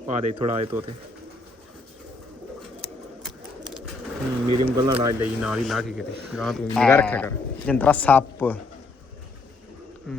ਪਾ ਦੇ ਥੋੜਾ ਇਹ ਤੋਤੇ ਹੂੰ, ਮੇਰੀ ਉਂਗਲ ਨਾਲ ਲਈ ਨਾਲ ਹੀ ਲਾ ਕੇ ਕਿਤੇ। ਗਾਂ ਤੂੰ ਨਿਗਾਹ ਰੱਖਿਆ ਕਰ। ਜਿੰਦਰਾ ਸੱਪ।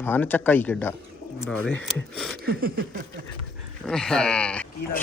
ਫਨ ਚੱਕਾ ਹੀ ਕਿੱਡਾ। ਦਾ ਦੇ।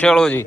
ਚਲੋ ਜੀ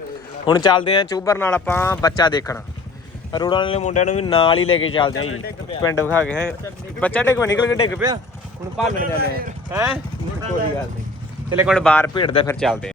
ਹੁਣ ਚੱਲਦੇ ਆਂ ਚੂਬਰ ਨਾਲ ਆਪਾਂ ਬੱਚਾ ਦੇਖਣ। ਰੋੜਾਂ ਵਾਲੇ ਮੁੰਡਿਆਂ ਨੂੰ ਵੀ ਨਾਲ ਹੀ ਲੈ ਕੇ ਚੱਲਦੇ ਆਂ ਜੀ। ਪਿੰਡ ਵਿਖਾ ਕੇ ਹੈਂ। ਬੱਚਾ ਡਿੱਗ ਨਿਕਲ ਕੇ ਡਿੱਗ ਪਿਆ। ਹੁਣ ਭਾਲਣ ਜਾਂਦੇ ਆ। ਹੈ? ਕੋਈ ਗੱਲ ਨਹੀਂ। ਚਲੇ ਕੋਣ ਬਾਹਰ ਭੇੜਦਾ ਫਿਰ ਚੱਲਦੇ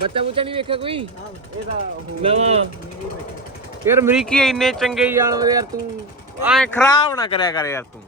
ਬੱਚਾ ਬੁੱਚਾ ਨਹੀਂ ਵੇਖਿਆ ਕੋਈ? ਨਵਾਂ। ਯਾਰ ਅਮਰੀਕੀ ਇੰਨੇ ਚੰਗੇ ਜਾਨਵਰ ਯਾਰ ਤੂੰ ਐ ਖਰਾਬ ਨਾ ਕਰਿਆ ਕਰ ਯਾਰ ਤੂੰ।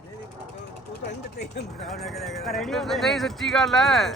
ਨਹੀਂ ਸੱਚੀ ਗੱਲ ਹੈ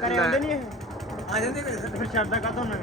ਕਰੇ ਹੁੰਦੇ ਨਹੀਂ ਆ ਜਾਂਦੇ ਫਿਰ ਛੱਡਦਾ ਕਾ ਤੋਂ ਨਾ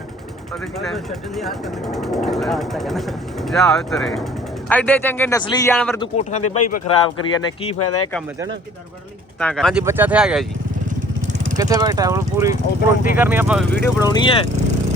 ਜਾ ਤੇਰੇ। ਐਡੇ ਚੰਗੇ ਨਸਲੀ ਜਾਨਵਰ ਤੂੰ ਕੋਠਾਂ ਦੇ ਬਾਈ ਖਰਾਬ ਕਰੀ ਜਾਂਦੇ ਕੀ ਫਾਇਦਾ ਇਹ ਕੰਮ ਨਾ ਤਾਂ ਕਰ। ਹਾਂਜੀ ਬੱਚਾ ਤੇ ਆ ਗਿਆ ਜੀ। ਕਿੱਥੇ ਬੈਠਾ ਹੁਣ ਪੂਰੀ ਉਪਰੰਤੀ ਕਰਨੀ ਆਪਾਂ ਵੀਡੀਓ ਬਣਾਉਣੀ ਹੈ।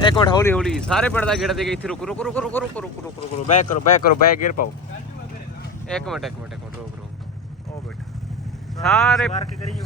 ਇੱਕ ਮਿੰਟ ਹੌਲੀ ਹੌਲੀ। ਸਾਰੇ ਪਿੰਡ ਦਾ ਗੇੜਾ ਦੇ ਕੇ ਇੱਥੇ ਰੁਕ ਰੁਕ ਰੁਕ ਰੁਕ ਰੁਕ ਰੁਕ ਰੁਕ ਰੁਕ। ਬੈਕ ਕਰੋ ਬੈਕ ਕਰੋ ਬੈਕ ਗੇਅਰ ਪਾਓ। ਇੱਕ ਮਿੰਟ ਇੱਕ ਮਿੰਟ ਇੱਕ ਮਿੰਟ ਰੁਕ ਰੁਕ। ਉਹ ਬੈਠਾ। ਸਾਰੇ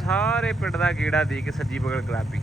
ਸਾਰੇ ਪਿੰਡ ਦਾ ਗੇੜਾ ਦੇ ਕੇ ਸੱਜੀ ਬਗਲ ਗੁਲਾਬੀ।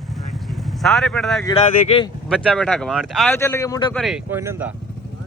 ਸਾਰੇ ਪਿੰਡ ਦਾ ਗੇੜਾ ਦੇ ਕੇ ਬੱਚਾ ਬੈਠਾ ਗਵਾਂਢ ਚ। ਆਇਓ ਚੱਲ ਗਏ ਮੁੰਡੇ ਘਰੇ ਕੋਈ ਨਹੀਂ ਹੁੰਦਾ।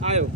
ਆਇਓ।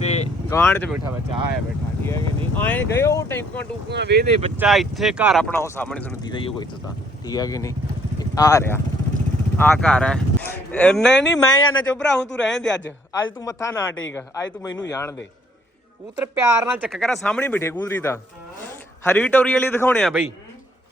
ਤੇ ਗਵਾਂਢ ਚ ਬੈਠਾ ਬੱਚਾ ਆਇਆ ਬੈਠਾ ਠੀਕ ਹੈ ਕਿ ਨਹੀਂ? ਆਏ ਗਏ ਉਹ ਟੈਂਕਾਂ ਟੂਕਾਂ ਵੇਦੇ ਬੱਚਾ ਇੱਥੇ ਘਰ ਆਪਣਾ ਉਹ ਸਾਹਮਣੇ ਤੁਹਾਨੂੰ ਦੀਦਾ ਹੀ ਉਹ ਇੱਥੇ ਤਾਂ। ਠੀਕ ਹੈ ਕਿ ਨਹੀਂ? ਆ ਰਿਹਾ। ਆ ਘਰ ਹੈ। ਨਹੀਂ ਨਹੀਂ, ਮੈਂ ਜਾਣਾ ਚੁੱਭਰਾ ਹੂੰ ਤੂੰ ਰਹਿਣ ਦੇ ਅੱਜ। ਅੱਜ ਤੂੰ ਮੱਥਾ ਨਾ ਟੇਕ। ਅੱਜ ਤੂੰ ਮੈਨੂੰ ਜਾਣ ਦੇ। ਕਬੂਤਰ ਪਿਆਰ ਨਾਲ ਚੱਕ ਕਰਾ ਸਾਹਮਣੇ ਬਿਠੇ ਕਬੂਤਰੀ ਤਾਂ। ਹਰੀ ਟੋਰੀ ਵਾਲੀ ਦਿਖਾਉਣੇ ਆ ਬਈ।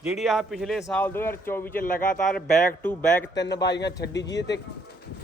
ਜਿਹੜੀ ਆ ਪਿਛਲੇ ਸਾਲ 2024 ਚ ਲਗਾਤਾਰ ਬੈਕ ਟੂ ਬੈਕ ਤਿੰਨ ਬਾਜ਼ੀਆਂ ਛੱਡੀ ਜੀ ਤੇ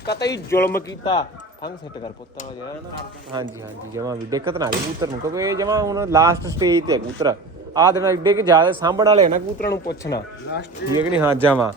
ਕਤਈ ਜ਼ੁਲਮ ਕੀਤਾ। ਫੰਗ ਸੈੱਟ ਕਰ ਪੁੱਤਾ ਜਿਹੜਾ ਨਾ। ਹਾਂਜੀ ਹਾਂਜੀ, ਜਮਾ ਵੀ। ਦਿੱਕਤ ਨਾ ਆਈ ਕਬੂਤਰ ਨੂੰ, ਕਿਉਂਕਿ ਇਹ ਜਮਾ ਹੁਣ ਲਾਸਟ ਸਟੇਜ ਤੇ ਹੈ ਕਬੂਤਰ। ਆ ਦੇਣਾ ਏਡੇ ਕਿ ਜ਼ਿਆਦਾ ਸਾਂਭਣ ਵਾਲੇ ਆ ਨਾ ਕਬੂਤਰਾਂ ਨੂੰ ਪੁੱਛਣਾ। ਠੀਕ ਹੈ ਕਿ ਨਹੀਂ? ਹਾਂ ਜਾਵਾਂ।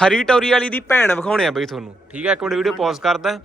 ਹਰੀ ਟੋਰੀ ਵਾਲੀ ਦੀ ਭੈਣ ਵਿਖਾਉਣੇ ਆ ਬਈ ਤੁਹਾਨੂੰ। ਠੀਕ ਹੈ ਇੱਕ ਮਿੰਟ ਵੀਡੀਓ ਪੌਜ਼ ਕਰਦਾ।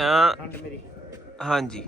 ਆ ਹਾਂਜੀ।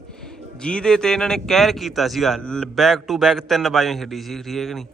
ਜਿਹਦੇ ਤੇ ਇਹਨਾਂ ਨੇ ਕਹਿਰ ਕੀਤਾ ਸੀਗਾ ਬੈਕ ਟੂ ਬੈਕ ਤਿੰਨ ਬਾਜ਼ੀਆਂ ਛੱਡੀ ਸੀ ਠੀਕ ਹੈ ਕਿ ਨਹੀਂ?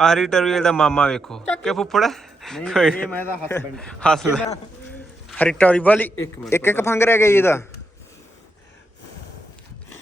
ਆਰੀ ਟਰਵੀਲ ਦਾ ਮਾਮਾ ਵੇਖੋ। ਕਿ ਫੁੱਫੜ ਨਹੀਂ ਇਹ ਮੈਂ ਤਾਂ ਹਸਬੈਂਡ ਹੱਸ ਲੈ ਹਰੀਟੌਰੀ ਵਾਲੀ ਇੱਕ ਇੱਕ ਫੰਗ ਰਹਿ ਗਿਆ ਜੀ ਇਹਦਾ।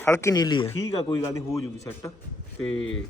ਹਲਕੀ ਨੀਲੀ ਹੈ। ਠੀਕ ਆ ਕੋਈ ਗੱਲ ਨਹੀਂ ਹੋ ਜੂਗੀ ਸੈੱਟ ਤੇ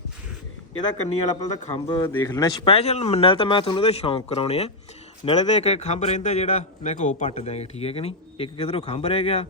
ਇਹਦਾ ਕੰਨੀ ਵਾਲਾ ਪਹਿਲਾਂ ਤਾਂ ਖੰਭ ਦੇਖ ਲੈਣਾ। ਸਪੈਸ਼ਲ ਨਾਲ ਤਾਂ ਮੈਂ ਤੁਹਾਨੂੰ ਇਹਦਾ ਸ਼ੌਂਕ ਕਰਾਉਣੇ ਆ। ਨਾਲੇ ਤਾਂ ਇੱਕ ਖੰਭ ਰਹਿੰਦਾ ਜਿਹੜਾ, ਮੈਂ ਕਿਹਾ ਉਹ ਪੱਟ ਦਿਆਂਗੇ, ਠੀਕ ਹੈ ਕਿ ਨਹੀਂ? ਇੱਕ ਕਿਧਰੋਂ ਖੰਭ ਰਹਿ ਗਿਆ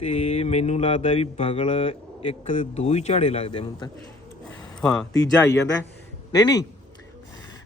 ਤੇ ਮੈਨੂੰ ਲੱਗਦਾ ਵੀ ਬਗਲ ਇੱਕ ਦੇ ਦੋ ਹੀ ਝਾੜੇ ਲੱਗਦੇ ਆ ਮੈਨੂੰ ਤਾਂ। ਹਾਂ, ਤੀਜਾ ਆਈ ਜਾਂਦਾ। ਨਹੀਂ ਨਹੀਂ,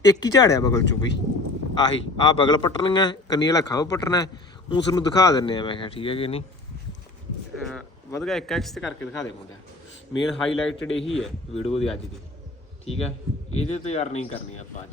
ਇੱਕ ਹੀ ਝਾੜਿਆ ਬਗਲ ਚੋਂ ਬਈ। ਆਹੀ ਆ ਬਗਲ ਪੱਟਣੀਆਂ, ਕੰਨੀ ਵਾਲਾ ਖੰਭ ਪੱਟਣਾ ਉਸ ਨੂੰ ਦਿਖਾ ਦਿੰਨੇ ਆ, ਮੈਂ ਕਿਹਾ, ਠੀਕ ਹੈ ਕਿ ਨਹੀਂ? ਅਹ ਵਧ ਗਿਆ 1x ਤੇ ਕਰਕੇ ਦਿਖਾ ਦੇ ਮੁੰਡਿਆ। ਮੇਨ ਹਾਈਲਾਈਟਡ ਇਹੀ ਹੈ ਵੀਡੀਓ ਦੀ ਅੱਜ ਦੀ। ਠੀਕ ਹੈ? ਇਹਦੇ ਤੋਂ ਅਰਨਿੰਗ ਕਰਨੀ ਆਪਾਂ ਅੱਜ।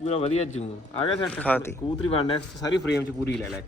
ਪੂਰਾ ਵਧੀਆ ਜੂ ਆ ਗਿਆ ਸੈੱਟ। ਕੂਤਰੀ ਵਨ ਨੈਕਸਟ ਸਾਰੀ ਫਰੇਮ ਚ ਪੂਰੀ ਲੈ ਲੈ ਇੱਕ।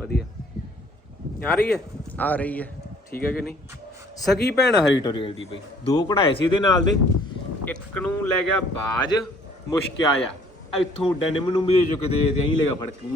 ਵਧੀਆ। ਆ ਰਹੀ ਹੈ? ਆ ਰਹੀ ਹੈ। ਠੀਕ ਹੈ ਕਿ ਨਹੀਂ? ਸਗੀ ਭੈਣ ਹਰੀ ਟੋਰੀਅਲ ਦੀ ਬਈ। ਦੋ ਕਢਾਏ ਸੀ ਇਹਦੇ ਨਾਲ ਦੇ। ਇੱਕ ਨੂੰ ਲੈ ਗਿਆ ਬਾਜ ਮੁਸ਼ਕਿਆ ਆ ਇੱਥੋਂ ਡੈਨਿਮ ਨੂੰ ਵੀ ਜੋ ਕਿਤੇ ਐਂ ਲੈਗਾ ਫੜ ਕੇ।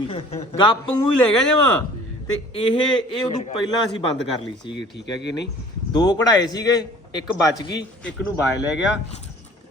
ਗੱਪ ਨੂੰ ਹੀ ਲੈ ਗਿਆ ਜਮਾ। ਤੇ ਇਹ ਇਹ ਉਦੋਂ ਪਹਿਲਾਂ ਅਸੀਂ ਬੰਦ ਕਰ ਲਈ ਸੀਗੀ ਠੀਕ ਹੈ ਕਿ ਨਹੀਂ? ਦੋ ਕਢਾਏ ਸੀਗੇ ਇੱਕ ਬਚ ਗਈ ਇੱਕ ਨੂੰ ਬਾਜ ਲੈ ਗਿਆ।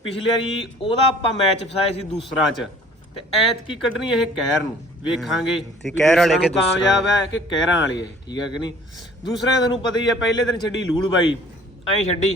ਪਿਛਲੀ ਵਾਰੀ ਉਹਦਾ ਆਪਾਂ ਮੈਚ ਫਸਾਇਆ ਸੀ ਦੂਸਰਾ ਚ। ਤੇ ਐਤਕੀ ਕੱਢਣੀ ਇਹ ਕਹਿਰ ਨੂੰ ਵੇਖਾਂਗੇ ਤੇ ਕਹਿਰ ਵਾਲੇ ਕਿ ਦੂਸਰਾ ਕਾਮਯਾਬ ਹੈ ਕਿ ਕਹਿਰਾਂ ਵਾਲੀ ਹੈ ਠੀਕ ਹੈ ਕਿ ਨਹੀਂ? ਦੂਸਰਾ ਤੁਹਾਨੂੰ ਪਤਾ ਹੀ ਹੈ ਪਹਿਲੇ ਦਿਨ ਛੱਡੀ ਲੂੜ ਬਾਈ ਐਂ ਛੱਡੀ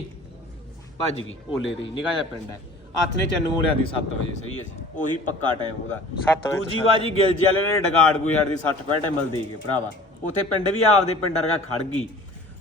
ਭੱਜ ਗਈ ਓਲੇ ਦੀ ਨਿਗਾਹ ਜਿਹਾ ਪਿੰਡ ਹੈ। ਹੱਥ ਨੇ ਚੰਨੂ ਲਿਆਂਦੀ 7 ਵਜੇ ਸਹੀ ਹੈ ਸੀ ਉਹੀ ਪੱਕਾ ਟਾਈਮ ਉਹਦਾ। ਸੱਤ ਵਜੇ ਤੋਂ ਦੂਜੀ ਬਾਜੀ ਗਿਲਜੀ ਵਾਲੇ ਨੇ ਡਗਾੜ ਕੋਈ ਛੱਡਦੀ 60 65 ਟਾਈਮ ਦੇ ਗਏ ਭਰਾਵਾ। ਉੱਥੇ ਪਿੰਡ ਵੀ ਆਪਦੇ ਪਿੰਡ ਵਰਗਾ ਖੜ ਗਈ।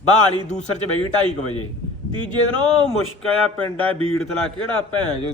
ਬਹਾਲੀ ਦੂਸਰ ਚ ਬਹਿ ਗਈ 2:30 ਵਜੇ। ਤੀਜੇ ਦਿਨ ਉਹ ਮੁਸ਼ਕਲ ਆ ਪਿੰਡ ਆ ਬੀੜ ਤਲਾ, ਕਿਹੜਾ ਭੈਣ ਜੋ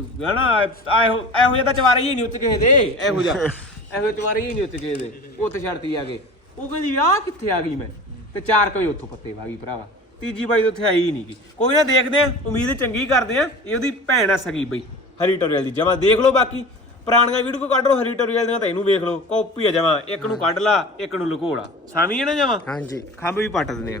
ਹਨਾ, ਇਹੋ ਇਹੋ ਜਿਹਾ ਤਾਂ ਚਵਾਰਾ ਹੀ ਨਹੀਂ ਉੱਤੇ ਕਿਸੇ ਦੇ, ਇਹੋ ਜਿਹਾ। ਇਹੋ ਚਵਾਰਾ ਹੀ ਨਹੀਂ ਉੱਤੇ ਕਿਸੇ ਦੇ ਉੱਥੇ ਛੱਡਤੀ ਆ ਗਏ ਉਹ ਕਹਿੰਦੀ ਆ ਕਿੱਥੇ ਆ ਗਈ ਮੈਂ? ਤੇ 4 ਵਜੇ ਉੱਥੋਂ ਪੱਤੇ ਵਾਗੀ ਭਰਾਵਾ। ਤੀਜੀ ਬਾਈ ਉੱਥੇ ਆਈ ਹੀ ਨਹੀਂ ਗੀ ਕੋਈ ਨਾ ਦੇਖਦੇ ਆ, ਉਮੀਦ ਚੰਗੀ ਕਰਦੇ ਆ, ਇਹ ਉਹਦੀ ਭੈਣ ਆ ਸਗੀ ਬਈ, ਹਰੀ ਟੋਰੀਅਲ ਦੀ। ਜਮਾ ਦੇਖ ਲਓ ਬਾਕੀ। ਪੁਰਾਣੀਆਂ ਵੀਡੀਓ ਕੋ ਕੱਢ ਲਓ ਹਰੀ ਟੋਰੀਅਲ ਦੀਆਂ ਤਾਂ ਇਹਨੂੰ ਵੇਖ ਲਓ ਕਾਪੀ ਆ ਜਮਾ ਇੱਕ ਨੂੰ ਕੱਢ ਲਾ ਇੱਕ ਨੂੰ ਲੁਕੋ ਲਾ। ਸਾਵੀਂ ਹੈ ਨਾ ਜਮਾ? ਹਾਂਜੀ। ਖੰਭ ਵੀ ਪੱਟ ਦਿੰਦੇ ਆ।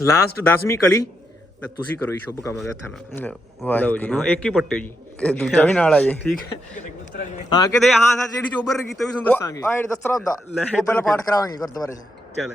ਲਾਸਟ 10ਵੀਂ ਕਲੀ ਤਾਂ ਤੁਸੀਂ ਕਰੋ ਜੀ ਸ਼ੁਭ ਕੰਮ ਦੇ ਹੱਥਾਂ ਨਾਲ। ਵਾਹ ਲਓ ਜੀ ਹਾਂ ਇੱਕ ਹੀ ਪੱਟਿਓ ਜੀ। ਤੇ ਦੂਜਾ ਵੀ ਨਾਲ ਆ ਜੇ। ਠੀਕ ਹੈ। ਹਾਂ ਕਿਤੇ ਹਾਂ ਸੱਚ ਜਿਹੜੀ ਚੋਬਰ ਕੀਤੀ ਉਹ ਵੀ ਤੁਹਾਨੂੰ ਦੱਸਾਂਗੇ। ਆਏ ਦੱਸਣਾ ਹੁੰਦਾ ਉਹ ਪਹਿਲਾਂ ਪਾਠ ਕਰਾਵਾਂਗੇ ਗੁਰਦੁਆਰੇ 'ਚ। ਚੱਲ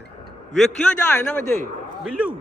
ਵੇਖਿਓ ਜਾ ਨਾ ਵਜੇ। ਬਿੱਲੂ।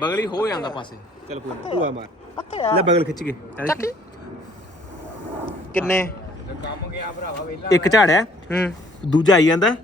ਬਗਲੀ ਹੋ ਜਾਂਦਾ ਪਾਸੇ। ਚੱਲ ਕੋਈ ਨਾ, ਤੂੰ ਆ। ਮਾਰ ਲੈ ਬਗਲ ਖਿੱਚ ਕੇ। ਚੱਲ ਕਿੰਨੇ? ਇੱਕ ਝਾੜਿਆ? ਹੂੰ। ਦੂਜਾ ਆਈ ਜਾਂਦਾ?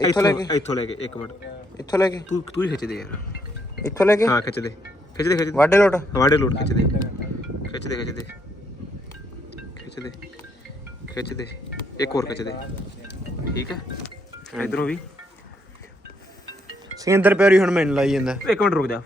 ਇੱਥੋਂ ਲੈ ਕੇ? ਇੱਥੋਂ ਲੈ ਕੇ ਇੱਕ ਮਿੰਟ। ਇੱਥੋਂ ਲੈ ਕੇ। ਤੂੰ ਤੂੰ ਹੀ ਖਿੱਚ ਦੇ ਯਾਰ। ਇੱਥੋਂ ਲੈ ਕੇ? ਹਾਂ ਖਿੱਚ ਦੇ। ਖਿੱਚ ਦੇ ਖਿੱਚ ਦੇ। ਵਾਢੇ ਲੋਟ। ਵਾੜੇ ਲੋਟ ਖਿੱਚ ਦੇ। ਖਿੱਚ ਦੇ ਖਿੱਚ ਦੇ। ਖਿੱਚ ਦੇ। ਖਿੱਚ ਦੇ। ਇੱਕ ਹੋਰ ਖਿੱਚ ਦੇ। ਠੀਕ ਹੈ? ਇਧਰੋਂ ਵੀ। ਸਿੰਦਰ ਪਿਆਰੀ ਹੁਣ ਮੈਨੂੰ ਲਾਈ ਜਾਂਦਾ। ਇੱਕ ਮਿੰਟ ਰੁਕ ਜਾ।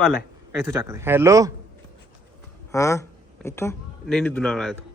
ਆ ਲੈ ਇੱਥੋਂ ਚੱਕ ਦੇ। ਹੈਲੋ? ਹਾਂ ਇੱਥੋਂ? ਨਹੀਂ ਨਹੀਂ ਦੁਨਾਲ ਤੂੰ।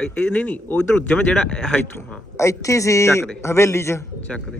ਇਹ ਨਹੀਂ ਨਹੀਂ ਉਹ ਇਧਰ ਜਿਵੇਂ ਜਿਹੜਾ ਹੈ ਇੱਥੋਂ ਹਾਂ। ਇੱਥੇ ਸੀ ਚੱਕ ਦੇ। ਹਵੇਲੀ 'ਚ। ਚੱਕ ਦੇ।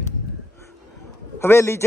ਹਵੇਲੀ 'ਚ?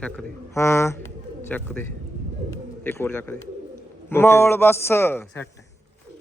ਚੱਕ ਦੇ। ਹਾਂ। ਚੱਕ ਦੇ। ਇੱਕ ਹੋਰ ਚੱਕ ਦੇ। ਮੌਲ ਬਸ। ਸੈੱਟ।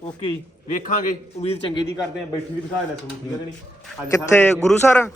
ਓਕੇ ਵੇਖਾਂਗੇ। ਉਮੀਦ ਚੰਗੇ ਦੀ ਕਰਦੇ ਆ ਬੈਠੀ ਵੀ ਦਿਖਾ ਦੇਣਾ ਤੁਹਾਨੂੰ ਠੀਕ ਹੈ ਕਿ ਨਹੀਂ? ਅੱਜ ਕਿੱਥੇ ਗੁਰੂ ਸਰ?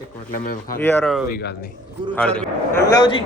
ਇੱਕ ਮਿੰਟ ਲੈ ਮੈਂ ਵਿਖਾ ਦਿੰਦਾ। ਯਾਰ। ਕੋਈ ਗੱਲ ਨਹੀਂ। ਹਟ ਜਾ। ਲਓ ਜੀ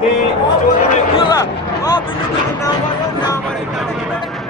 ਤੇ ਜੋ ਕੀ ਹੋਗਾ? ਆ ਬਿੱਲੂ ਦੇ ਨਾਮ ਵਾਲਾ ਨਾਮ ਵਾਲੇ ਓਏ ਛ-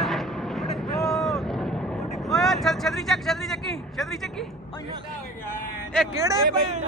ਛਤਰੀ ਚੱਕ ਛਤਰੀ ਚੱਕੀ ਛਤਰੀ ਚੱਕੀ। ਇਹ ਕਿਹੜੇ ਭੈਣ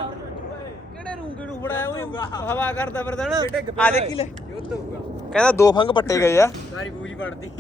ਕਿਹੜੇ ਰੂਗੇ ਨੂੰ ਫੜਾਇਆ ਉਹ ਹਵਾ ਕਰਦਾ ਫਿਰਦਾ ਨਾ। ਆ ਦੇਖੀ ਲੈ। ਕਹਿੰਦਾ ਦੋ ਫੰਗ ਪੱਟੇ ਗਏ ਆ। ਸਾਰੀ ਬੂਝ ਪੜਦੀ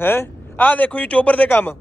ਹੈ? ਆ ਦੇਖੋ ਜੀ ਚੋਬਰ ਦੇ ਕੰਮ।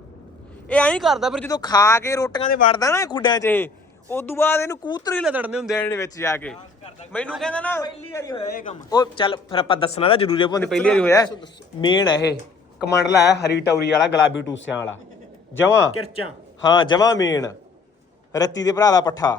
ਇਹ ਐਂ ਕਰਦਾ ਫਿਰ ਜਦੋਂ ਖਾ ਕੇ ਰੋਟੀਆਂ ਦੇ ਵੜਦਾ ਨਾ ਖੁੱਡਿਆਂ 'ਚ ਇਹ ਉਦੋਂ ਬਾਅਦ ਇਹਨੂੰ ਕੂਤਰ ਹੀ ਲਦੜਨੇ ਹੁੰਦੇ ਆ ਇਹਦੇ ਵਿੱਚ ਜਾ ਕੇ। ਮੈਨੂੰ ਕਹਿੰਦਾ ਨਾ ਪਹਿਲੀ ਵਾਰੀ ਹੋਇਆ ਇਹ ਕੰਮ। ਉਹ ਚੱਲ ਫਿਰ ਆਪਾਂ ਦੱਸਣਾ ਤਾਂ ਜ਼ਰੂਰੀ ਹੈ ਭਾਵੇਂ ਪਹਿਲੀ ਵਾਰੀ ਹੋਇਆ। ਮੇਨ ਹੈ ਇਹ। ਕਮਾਂਡਲਾ ਹੈ ਹਰੀ ਟੌਰੀ ਵਾਲਾ ਗੁਲਾਬੀ ਟੂਸਿਆਂ ਵਾਲਾ। ਜਵਾਂ ਕਿਰਚਾਂ। ਹਾਂ ਜਮਾਂ ਮੇਨ ਰੱਤੀ ਦੇ ਭਰਾ ਦਾ ਪੱਠਾ।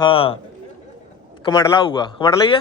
ਹਾਂ। ਕਮੰਡਲਾ ਹੋਊਗਾ ਕਮੰਡਲਾ ਹੀ ਹੈ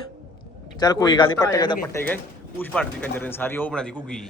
ਚੱਲ ਕੋਈ ਗੱਲ ਨਹੀਂ ਪੱਟੇ ਗਏ ਤਾਂ ਪੱਟੇ ਗਏ। ਪੂਛ ਪੱਟਦੀ ਕੰਜਰ ਨੇ ਸਾਰੀ ਉਹ ਬਣਾ ਦੀ ਘੁੱਗੀ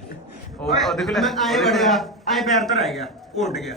ਉਹ ਉਹ ਦੇਖ ਲੈ। ਐ ਵੜਿਆ ਐ ਪੈਰ ਤੋਂ ਰਹਿ ਗਿਆ ਉੱਡ ਗਿਆ।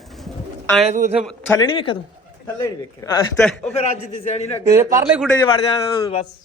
ਆਏ ਤੂੰ ਇੱਥੇ ਥੱਲੇ ਨਹੀਂ ਵੇਖਿਆ ਤੂੰ? ਥੱਲੇ ਨਹੀਂ ਵੇਖਿਆ। ਉਹ ਫਿਰ ਅੱਜ ਦਿਸਿਆ ਨਹੀਂ ਲੱਗ ਤੇ ਪਰਲੇ ਗੁੱਡੇ 'ਚ ਵੜ ਜਾਂਦਾ ਬਸ।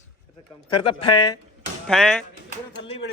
ਫਿਰ ਤਾਂ ਫੈਂ। ਫੈਂ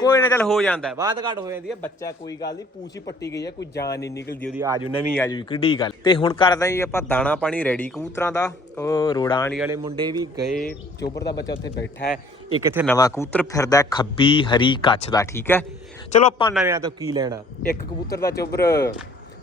ਕੋਈ ਨਾ ਚੱਲ ਹੋ ਜਾਂਦਾ। ਬਾਅਦ ਘਾਟ ਹੋ ਜਾਂਦੀ ਹੈ। ਬੱਚਾ ਕੋਈ ਗੱਲ ਨਹੀਂ ਪੂਛ ਪੱਟੀ ਗਈ ਹੈ ਕੋਈ ਜਾਨ ਨਹੀਂ ਨਿਕਲਦੀ ਉਹਦੀ ਆਜੂ ਨਵੀਂ ਆਜੂ ਕਿੱਡੀ ਗੱਲ। ਤੇ ਹੁਣ ਕਰਦਾ ਜੀ ਆਪਾਂ ਦਾਣਾ ਪਾਣੀ ਰੈਡੀ ਕਬੂਤਰਾਂ ਦਾ। ਉਹ ਰੋੜਾਂ ਵਾਲੀ ਵਾਲੇ ਮੁੰਡੇ ਵੀ ਗਏ। ਚੋਬਰ ਦਾ ਬੱਚਾ ਉੱਥੇ ਬੈਠਾ ਹੈ। ਇੱਕ ਇੱਥੇ ਨਵਾਂ ਕਬੂਤਰ ਫਿਰਦਾ ਖੱਬੀ ਹਰੀ ਕੱਛ ਦਾ ਠੀਕ ਹੈ? ਚਲੋ ਆਪਾਂ ਨਵਿਆਂ ਤੋਂ ਕੀ ਲੈਣਾ? ਇੱਕ ਕਬੂਤਰ ਦਾ ਚੋਬਰ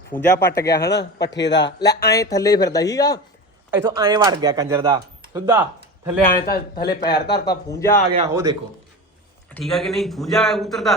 ਫੁੰਜਾ ਪੱਟ ਗਿਆ ਹਨਾ ਪੱਠੇ ਦਾ। ਲੈ ਐਂ ਥੱਲੇ ਫਿਰਦਾ ਹੀਗਾ ਇਥੋਂ ਐਂ ਵੜ ਗਿਆ ਕੰਜਰ ਦਾ। ਸਿੱਧਾ ਥੱਲੇ ਐਂ ਤਾਂ ਥੱਲੇ ਪੈਰ ਧਰਤਾ ਫੂੰਜਾ ਆ ਗਿਆ ਉਹ ਦੇਖੋ। ਠੀਕ ਆ ਕਿ ਨਹੀਂ? ਫੂੰਜਾ ਆ ਕਬੂਤਰ ਦਾ?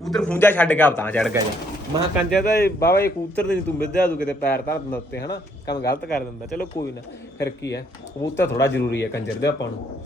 ਕਬੂਤਰ ਫੂੰਜਾ ਛੱਡ ਕੇ ਤਾਂ ਚੜ ਗਿਆ ਜੀ। ਮਹਾ ਕੰਜਰ ਦਾ ਬਾਬਾ ਇਹ ਕਬੂਤਰ ਦੇ ਨਹੀਂ ਤੂੰ ਮਿੱਧਿਆ, ਤੂੰ ਕਿਤੇ ਪੈਰ ਧਰ ਦਿੰਦਾ ਉੱਤੇ, ਹਨਾ? ਕੰਮ ਗਲਤ ਕਰ ਦਿੰਦਾ। ਚਲੋ ਕੋਈ ਨਾ, ਫਿਰ ਕੀ ਹੈ? ਕਬੂਤਰ ਥੋੜਾ ਜ਼ਰੂਰੀ ਹੈ ਕੰਜਰ ਦੇ ਆਪਾਂ ਨੂੰ।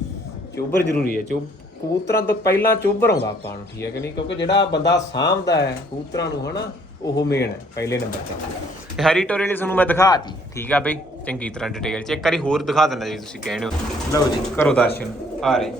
ਚੋਬਰ ਜ਼ਰੂਰੀ ਹੈ ਚੋ ਕਬੂਤਰਾਂ ਤੋਂ ਪਹਿਲਾਂ ਚੋਬਰ ਆਉਂਦਾ ਆਪਾਂ ਨੂੰ, ਠੀਕ ਹੈ ਕਿ ਨਹੀਂ? ਕਿਉਂਕਿ ਜਿਹੜਾ ਬੰਦਾ ਸਾਂਭਦਾ ਹੈ ਕਬੂਤਰਾਂ ਨੂੰ, ਹਨਾ, ਉਹ ਮੇਨ ਹੈ, ਪਹਿਲੇ ਨੰਬਰ ਤੇ ਤੇ ਟੋਰੇ ਲਈ ਤੁਹਾਨੂੰ ਮੈਂ ਦਿਖਾਤੀ, ਠੀਕ ਆ ਬਈ? ਚੰਗੀ ਤਰ੍ਹਾਂ ਡਿਟੇਲ ਚ ਇੱਕ ਵਾਰੀ ਹੋਰ ਦਿਖਾ ਦਿੰਦਾ ਜੀ ਤੁਸੀਂ ਕਹਿਣੇ ਹੋ। ਲਓ ਜੀ, ਕਰੋ ਦਰਸ਼ਨ, ਆ ਰਹੇ।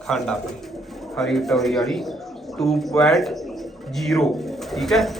ਖੰਡ ਆਪਣੀ। ਹਰੀ ਟੋਰੀ ਵਾਲੀ 2.0 ਠੀਕ ਹੈ?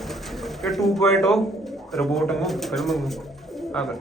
ਇਹ 2.0 ਰੋਬੋਟ ਨੂੰ ਫਿਲਮ ਨੂੰ ਆ ਕਰ।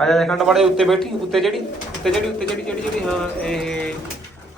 ਆ ਜਾ ਖੰਡ ਬੜੇ ਉੱਤੇ ਬੈਠੀ, ਉੱਤੇ ਜਿਹੜੀ ਉੱਤੇ ਜਿਹੜੀ ਉੱਤੇ ਜਿਹੜੀ ਜਿਹੜੀ ਜਿਹੜੀ, ਹਾਂ, ਇਹ,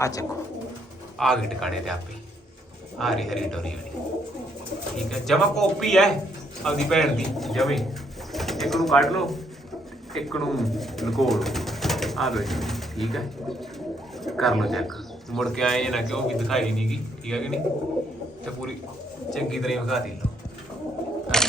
ਆ ਚੱਕੋ। ਆ ਗਈ ਟਿਕਾਣੇ ਤੇ ਆਪੇ। ਆ ਰਹੀ ਹਰੀ ਟੋਰੀ ਵਾਲੀ ਠੀਕ ਹੈ, ਜਮਾ ਕਾਪੀ ਹੈ ਆਪਦੀ ਭੈਣ ਦੀ, ਜਮੇ। ਇੱਕ ਨੂੰ ਕੱਢ ਲਓ, ਇੱਕ ਨੂੰ ਲੁਕੋ ਲਓ। ਆ ਗਏ ਠੀਕ ਹੈ? ਕਰ ਲਓ ਚੈੱਕ ਮੁੜ ਕੇ ਆਏ ਜੇ ਨਾ ਕਿ ਵੀ ਦਿਖਾਈ ਨਹੀਂ ਗਈ ਠੀਕ ਹੈ ਕਿ ਨਹੀਂ? ਤੇ ਪੂਰੀ ਚੰਗੀ ਤਰ੍ਹਾਂ ਵਿਖਾ ਦੇ ਲਓ।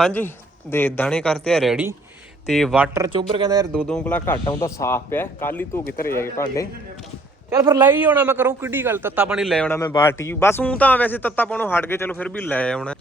ਹਾਂਜੀ ਦੇ ਦਾਣੇ ਕਰਤੇ ਆ ਰੈਡੀ ਤੇ ਵਾਟਰ ਚੋਬਰ ਕਹਿੰਦਾ ਯਾਰ ਦੋ ਦੋ ਉਂਗਲਾ ਘੱਟ ਆਉਂਦਾ ਸਾਫ਼ ਪਿਆ ਕੱਲ ਹੀ ਧੋ ਕੇ ਧਰੇ ਜਾਗੇ ਭਾਂਡੇ। ਚੱਲ ਫਿਰ ਲੈ ਹੀ ਆਉਣਾ ਮੈਂ ਕਰੂੰ ਕਿੱਡੀ ਗੱਲ, ਤੱਤਾ ਪਾਣੀ ਲੈ ਆਉਣਾ ਮੈਂ ਬਾਲਟੀ, ਬਸ ਉਂ ਤਾਂ ਵੈਸੇ ਤੱਤਾ ਪਾਣੋਂ ਹਟ ਗਏ, ਚਲੋ ਫਿਰ ਵੀ ਲੈ ਆਉਣਾ।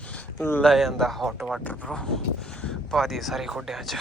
ਲੈ ਜਾਂਦਾ ਹੌਟ ਵਾਟਰ ਬ్రో ਪਾ ਦੀ ਸਾਰੇ ਖੋਡਿਆਂ 'ਚ।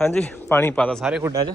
ਹਾਂਜੀ, ਪਾਣੀ ਪਾਤਾ ਸਾਰੇ ਖੁੱਡਾਂ 'ਚ।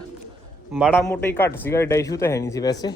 ਮਾੜਾ ਮੋਟਾ ਹੀ ਘੱਟ ਸੀਗਾ ਐਡਾ ਇਸ਼ੂ ਤਾਂ ਹੈ ਨਹੀਂ ਸੀ ਵੈਸੇ।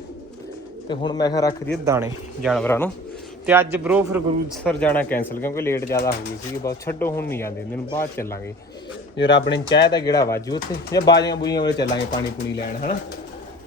ਤੇ ਹੁਣ ਮੈਂ ਕਿਹਾ ਰੱਖ ਦਈਏ ਦਾਣੇ ਜਾਨਵਰਾਂ ਨੂੰ। ਤੇ ਅੱਜ ਬ్రో ਫਿਰ ਗੁਰੂਸਰ ਜਾਣਾ ਕੈਨਸਲ ਕਿਉਂਕਿ ਲੇਟ ਜ਼ਿਆਦਾ ਹੋ ਗਈ ਸੀ ਬਸ ਛੱਡੋ, ਹੁਣ ਨਹੀਂ ਜਾਂਦੇ ਦਿਨ ਬਾਅਦ ਚੱਲਾਂਗੇ। ਜੇ ਰੱਬ ਨੇ ਚਾਹਿਆ ਤਾਂ ਗੇੜਾ ਵਾਜੂ ਉੱਥੇ, ਜਾਂ ਬਾਜੀਆਂ ਬੂਈਆਂ ਵੇਲੇ ਚੱਲਾਂਗੇ ਪਾਣੀ ਪੂਣੀ ਲੈਣ, ਹਨਾ?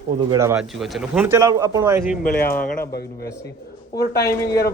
ਉਦੋਂ ਗੇੜਾ ਵਾਜੂਗਾ ਚਲੋ। ਹੁਣ ਚਲਾ, ਆਪਾਂ ਨੂੰ ਆਏ ਸੀ ਮਿਲਿਆ ਆਵਾਂਗੇ ਨਾ ਬਾਈ ਨੂੰ ਵੈਸੇ। ਉਹ ਟਾਈਮਿੰਗ ਯਾਰ,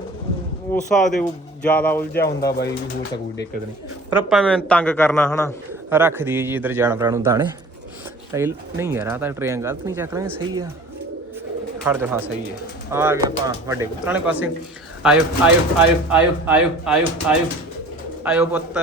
ਉਸ ਹਿਸਾਬ ਦੇ ਉਹ ਜ਼ਿਆਦਾ ਉਲਝਿਆ ਹੁੰਦਾ ਬਾਈ, ਵੀ ਹੋ ਤਾਂ ਕੋਈ ਦਿੱਕਤ ਨਹੀਂ। ਪਰ ਆਪਾਂ ਮੈਂ ਤੰਗ ਕਰਨਾ, ਹਨਾ? ਰੱਖ ਦਈਏ ਜੀ ਇਧਰ ਜਾਨਵਰਾਂ ਨੂੰ ਦਾਣੇ ਤਾਂ ਨਹੀਂ ਯਾਰ ਆ ਤਾਂ ਟ੍ਰੇਨ ਗਲਤ ਨਹੀਂ ਚੱਕ ਲਾਂਗੇ ਸਹੀ ਆ ਖੜ ਜਾ ਹਾਂ ਸਹੀ ਹੈ ਆ ਗਿਆ ਆਪਾਂ ਵੱਡੇ ਕੁੱਤਰਾਂ ਵਾਲੇ ਪਾਸੇ ਆਇਓ ਆਇਓ ਆਇਓ ਆਇਓ ਆਇਓ ਆਇਓ ਆਇਓ ਆਇਓ ਪੁੱਤ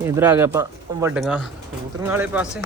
ਇਧਰ ਆ ਗਿਆ ਆਪਾਂ ਵੱਡੀਆਂ ਕਬੂਤਰਾਂ ਵਾਲੇ ਪਾਸੇ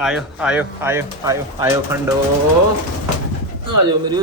ਆਇਓ ਆਇਓ ਆਇਓ ਆਇਓ ਆਇਓ ਖੰਡੋ ਆ ਜਾਓ ਮੇਰੀ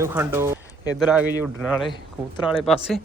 ਉਹ ਖੰਡੋ ਇਧਰ ਆ ਗਏ ਜੀ ਉੱਡਣ ਵਾਲੇ ਕਬੂਤਰਾਂ ਵਾਲੇ ਪਾਸੇ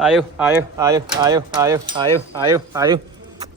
ਆਇਓ ਆਇਓ ਆਇਓ ਆਇਓ ਆਇਓ ਆਇਓ ਆਇਓ ਆਇਓ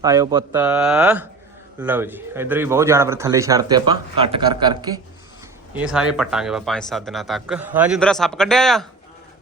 ਆਇਓ ਪੁੱਤ ਲਓ ਜੀ ਇਧਰ ਵੀ ਬਹੁਤ ਜਾਨਵਰ ਥੱਲੇ ਛੱਡਤੇ ਆਪਾਂ ਕੱਟ ਕਰ ਕਰਕੇ ਇਹ ਸਾਰੇ ਪੱਟਾਂਗੇ ਬਾ ਪੰਜ ਸੱਤ ਦਿਨਾਂ ਤੱਕ ਹਾਂਜੀ ਉਧਰ ਸੱਪ ਕੱਢਿਆ ਆ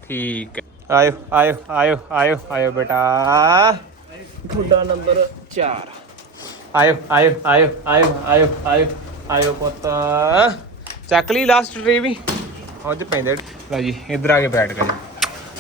ਠੀਕ ਹੈ ਆਇਓ ਆਇਓ ਆਇਓ ਆਇਓ ਆਇਓ ਬੇਟਾ ਤੁਹਾਡਾ ਨੰਬਰ 4 ਆਇਓ ਆਇਓ ਆਇਓ ਆਇਓ ਆਇਓ ਆਇਓ ਆਇਓ ਪੁੱਤ ਚੱਕ ਲਈ ਲਾਸਟ ਟ੍ਰੇ ਵੀ ਅੱਜ ਪੈਂਦੇ ਲਓ ਜੀ ਇੱਧਰ ਆ ਕੇ ਬੈਠ ਗਏ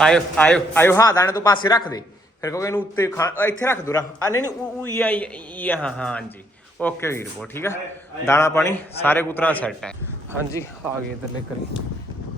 ਆਇਓ ਆਇਓ ਆਇਓ ਹਾਂ ਦਾਣੇ ਤੂੰ ਪਾਸੇ ਰੱਖ ਦੇ ਫਿਰ ਕਹੋਗੇ ਇਹਨੂੰ ਉੱਤੇ ਖਾ ਅ, ਇੱਥੇ ਰੱਖ ਦੂਰਾ। ਆ ਨਹੀਂ ਨਹੀਂ ਉਹ ਇਹ ਇਹ ਹਾਂ ਹਾਂ ਹਾਂਜੀ। ਓਕੇ ਵੀਰ ਬੋ ਠੀਕ ਹੈ ਦਾਣਾ ਪਾਣੀ ਸਾਰੇ ਕੁਤਰਾ ਸੈੱਟ ਹੈ। ਹਾਂਜੀ ਆ ਗਏ ਇੱਧਰਲੇ ਕਰੀ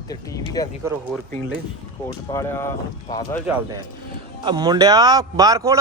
ਤੇ ਟੀਵੀ ਲਿਆਂਦੀ ਘਰੋਂ ਹੋਰ ਪੀਣ ਲਈ। ਕੋਟ ਪਾ ਲਿਆ ਹੁਣ ਬਾਦਲ ਚੱਲਦੇ ਆ। ਆ ਮੁੰਡਿਆ ਬਾਹਰ ਖੋਲ।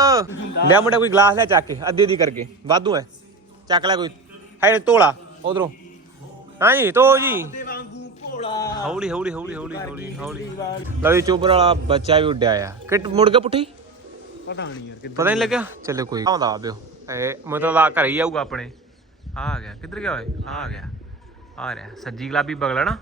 ਲਿਆ ਮੁੰਡਿਆ ਕੋਈ ਗਲਾਸ ਲੈ ਚੱਕ ਕੇ। ਅੱਧੀ ਅੱਧੀ ਕਰਕੇ। ਵਾਧੂ ਐ। ਚੱਕ ਲੈ ਕੋਈ। ਹੈ ਤੋਲਾ ਉਧਰੋਂ। ਹਾਂਜੀ ਤੋ ਜੀ। ਹੌਲੀ ਹੌਲੀ ਹੌਲੀ ਹੌਲੀ ਹੌਲੀ ਹੌਲੀ। ਲਓ ਜੀ ਚੋਬਰ ਵਾਲਾ ਬੱਚਾ ਵੀ ਉੱਡਿਆ ਆ। ਕਿਟ ਮੁੜ ਕੇ ਪੁੱਠੀ? ਪਤਾ ਨਹੀਂ ਯਾਰ ਪਤਾ ਨਹੀਂ ਲੱਗਿਆ? ਚੱਲੇ ਕੋਈ ਆਉਂਦਾ ਆਬਿਓ ਇਹ ਮਤਲਬ ਆ ਘਰੇ ਹੀ ਆਊਗਾ ਆਪਣੇ। ਆ ਆ ਗਿਆ। ਕਿੱਧਰ ਗਿਆ ਓਏ? ਆ ਆ ਗਿਆ। ਆ ਰਿਹਾ। ਸੱਜੀ ਗੁਲਾਬੀ ਬਗਲਾ ਨਾ।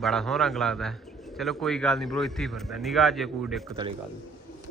ਬੜਾ ਸੋਹਣਾ ਰੰਗ ਲੱਗਦਾ ਹੈ। ਚਲੋ ਕੋਈ ਗੱਲ ਨਹੀਂ ਬ్రో ਇੱਥੇ ਹੀ ਫਿਰਦਾ। ਨਿਗਾਹ ਜੇ ਕੋਈ ਦਿੱਕਤ ਵਾਲੀ ਗੱਲ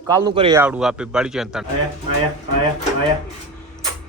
ਕੱਲ ਨੂੰ ਘਰੇ ਆੜੂ ਆਪੇ ਬੜੀ ਚਿੰਤਾ। ਆਇਆ ਆਇਆ ਆਇਆ ਆਇਆ।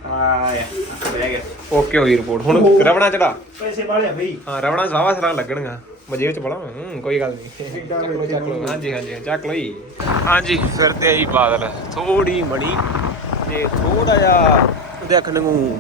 ਆਇਆ। ਬਹਿ ਗਿਆ। ਓਕੇ ਹੋਈ ਰਿਪੋਰਟ ਹੁਣ ਰਵਣਾ ਚੜਾ। ਪੈਸੇ ਵਾਲਿਆ ਬਈ। ਹਾਂ ਰਵਣਾ ਸਵਾਵਾ ਸਰਾਂ ਲੱਗਣਗਾ ਮਜੇ ਵਿੱਚ ਬੜਾ ਹੂੰ ਕੋਈ ਗੱਲ ਨਹੀਂ ਚੱਕ ਲਓ ਚੱਕ ਲਓ। ਹਾਂਜੀ ਹਾਂਜੀ ਚੱਕ ਲਓ ਜੀ। ਹਾਂਜੀ ਫਿਰ ਤੇ ਆਈ ਬਾਦਲ। ਥੋੜੀ ਮਣੀ ਤੇ ਥੋੜਾ ਜਿਹਾ ਦੇਖਣ ਨੂੰ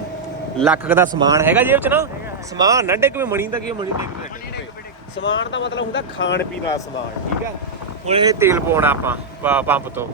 ਲੱਖ ਕੁ ਦਾ ਸਮਾਨ ਹੈਗਾ ਜੇਬ ਚ ਨਾ? ਸਮਾਨ ਨਾ ਡਿੱਗ ਪਵੇ ਮਣੀ ਦਾ ਕੀ ਮਣੀ ਡਿੱਗ ਸਮਾਨ ਦਾ ਮਤਲਬ ਹੁੰਦਾ ਖਾਣ ਪੀਣ ਦਾ ਸਮਾਨ ਠੀਕ ਆ? ਹੁਣ ਇਹ ਤੇਲ ਪਾਉਣਾ ਆਪਾਂ ਪੰਪ ਤੋਂ।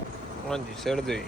ਹਾਂਜੀ ਸਿਰ ਦੇ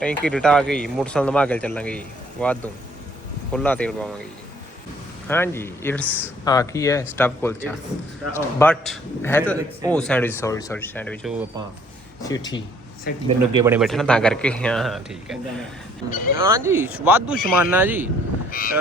ਟੈਂਕੀ ਡਟਾ ਕੇ ਜੀ, ਮੋਟਰਸਾਈਕਲ ਨਵਾ ਕੇ ਚੱਲਾਂਗੇ ਜੀ, ਵਾਧੂ। ਖੁੱਲਾ ਤੇਲ ਪਾਵਾਂਗੇ ਜੀ। ਹਾਂਜੀ ਇਟਸ ਆ ਕੀ ਹੈ? ਸਟਫ ਕੁਲਚਾ ਬਟ ਹੈ ਤਾਂ ਉਹ ਸੈਂਡਵਿਚ ਸੌਰੀ ਸੌਰੀ ਸੈਂਡਵਿਚ ਉਹ ਆਪਾਂ ਸਿੱਠੀ। ਦਿਨ ਅੱਗੇ ਬਣੇ ਬੈਠੇ ਨਾ ਤਾਂ ਕਰਕੇ। ਹਾਂ ਹਾਂ ਠੀਕ ਹੈ। ਹਾਂਜੀ ਵਾਧੂ ਸਮਾਨਾ ਜੀ।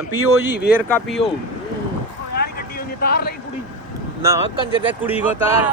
ਪੀਓ ਜੀ ਵੇਰ ਕਾ ਪੀਓ। ਯਾਰ ਗੱਡੀ ਉਹਦੀ ਤਾਰ ਲਈ ਕੁੜੀ ਨਾ ਕੰਜਰ ਦੇ ਕੁੜੀ ਕੋ ਤਾਰ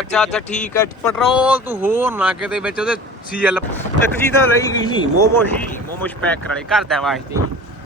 ਅੱਛਾ ਅੱਛਾ ਠੀਕ ਹੈ। ਪੈਟਰੋਲ ਤੂੰ ਹੋਰ ਨਾ ਕਿਤੇ ਵਿੱਚ ਉਹਦੇ ਸੀਐਲ ਇੱਕ ਚੀਜ਼ ਤਾਂ ਰਹੀ ਗਈ ਸੀ ਮੋਮੋ ਸੀ ਮੋਮੋਸ ਪੈਕ ਕਰਾਲੇ ਘਰਦਿਆਂ ਵਾਸਤੇ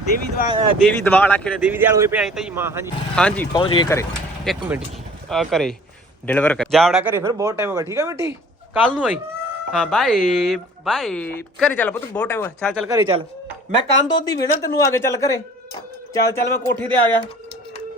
ਦੇਵੀ ਦਵਾ ਦੇਵੀ ਦਵਾਲ ਆਖੇ ਨੇ, ਦੇਵੀ ਦਿਆਲ ਹੋਏ ਪਿਆ ਤਾਂ ਜੀ ਮਾਂ, ਹਾਂਜੀ। ਹਾਂਜੀ, ਪਹੁੰਚ ਗਏ ਘਰੇ। ਇੱਕ ਮਿੰਟ ਆ ਘਰੇ ਡਿਲੀਵਰ ਕਰ ਜਾਵੜਾ ਘਰੇ ਫਿਰ, ਬਹੁਤ ਟਾਈਮ ਹੋ ਗਿਆ, ਠੀਕ ਹੈ ਮਿੱਠੀ ਕੱਲ ਨੂੰ ਆਈ। ਹਾਂ ਬਾਏ ਬਾਏ ਘਰੇ ਚੱਲ ਪੁੱਤ, ਬਹੁਤ ਟਾਈਮ ਹੋ ਗਿਆ। ਚੱਲ ਚੱਲ, ਘਰੇ ਚੱਲ। ਮੈਂ ਕੰਧ ਉਹਦੀ ਵੇਣਾ, ਤੈਨੂੰ ਆ ਕੇ ਚੱਲ ਘਰੇ। ਚੱਲ ਚੱਲ, ਮੈਂ ਕੋਠੀ ਤੇ ਆ ਗਿਆ।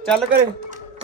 ਚੱਲ ਘਰੇ।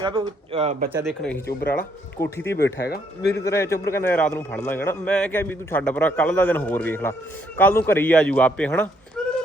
ਯਾ ਬੱਚਾ ਦੇਖਣ ਗਈ ਸੀ ਚੋਬਰ ਵਾਲਾ। ਕੋਠੀ ਤੇ ਹੀ ਬੈਠਾ ਹੈਗਾ। ਮੇਰੀ ਤਰ੍ਹਾਂ ਚੋਬਰ ਕਹਿੰਦਾ ਰਾਤ ਨੂੰ ਫੜ ਲਾਂਗੇ ਨਾ। ਮੈਂ ਕਿਹਾ ਵੀ ਤੂੰ ਛੱਡ ਪਰਾ ਕੱਲ ਦਾ ਦਿਨ ਹੋਰ ਵੇਖ ਲਾ। ਕੱਲ ਨੂੰ ਘਰੇ ਹੀ ਆ ਜਾਊਗਾ ਆਪੇ, ਹਨਾ?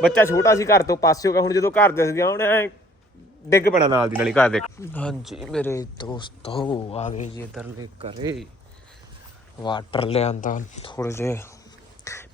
ਬੱਚਾ ਛੋਟਾ ਸੀ ਘਰ ਤੋਂ ਪਾਸੇ ਹੋ ਗਿਆ ਹੁਣ ਜਦੋਂ ਘਰ ਦਿਸ ਗਿਆ ਹੁਣ ਐਂ ਡਿੱਗ ਪੈਣਾ ਨਾਲ ਦੀ ਨਾਲ ਹੀ ਘਰ ਦੇ। ਹਾਂਜੀ ਮੇਰੇ ਦੋਸਤੋ ਆ ਗਏ ਜੀ ਇਧਰਲੇ ਘਰੇ। ਵਾਟਰ ਲਿਆਂਦਾ ਥੋੜੇ ਜਿਹੇ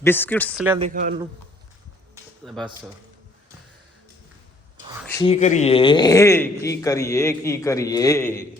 ਬਿਸਕਿਟਸ ਲਿਆਂਦੇ ਖਾਣ ਨੂੰ। ਬਸ। ਕੀ ਕਰੀਏ ਕੀ ਕਰੀਏ ਕੀ ਕਰੀਏ?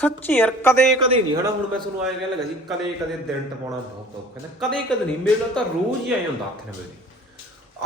ਖੱਚੀ ਯਾਰ, ਕਦੇ ਕਦੇ ਨਹੀਂ ਹਨਾ, ਹੁਣ ਮੈਂ ਤੁਹਾਨੂੰ ਆਏ ਕਹਿਣ ਲੱਗਾ ਸੀ ਕਦੇ ਕਦੇ ਦਿਨ ਟਪਾਉਣਾ ਬਹੁਤ ਔਖਾ ਹੈ ਕਦੇ ਕਦੇ ਨਹੀਂ, ਮੇਰੇ ਨਾਲ ਤਾਂ ਰੋਜ਼ ਹੀ ਆਏ ਹੁੰਦਾ ਹੱਥ ਨੇ ਵੇਲੇ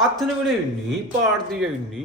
ਹੱਥ ਨੇ ਵੇਲੇ ਨਹੀਂ ਪਾੜਦੀ ਹੈ, ਇੰਨੀ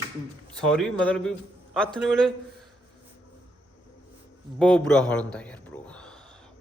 ਸੌਰੀ ਮਤਲਬ ਵੀ ਹੱਥ ਨੇ ਵੇਲੇ ਬਹੁਤ ਬੁਰਾ ਹਾਲ ਹੁੰਦਾ ਯਾਰ ਬ్రో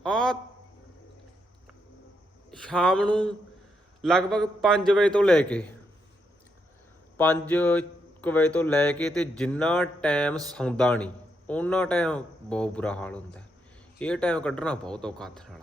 ਆ ਸ਼ਾਮ ਨੂੰ ਲਗਭਗ 5 ਵਜੇ ਤੋਂ ਲੈ ਕੇ 5 ਵਜੇ ਤੋਂ ਲੈ ਕੇ ਤੇ ਜਿੰਨਾ ਟਾਈਮ ਸੌਂਦਾ ਨਹੀਂ। ਉਹਨਾਂ ਟਾਈਮ ਬਹੁਤ ਬੁਰਾ ਹਾਲ ਹੁੰਦਾ ਇਹ ਟਾਈਮ ਕੱਢਣਾ ਬਹੁਤ ਔਖਾ ਹੱਥ ਨਾਲ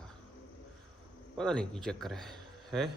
ਪਤਾ ਨਹੀਂ ਕੀ ਚੱਕਰ ਹੈ ਹੈ?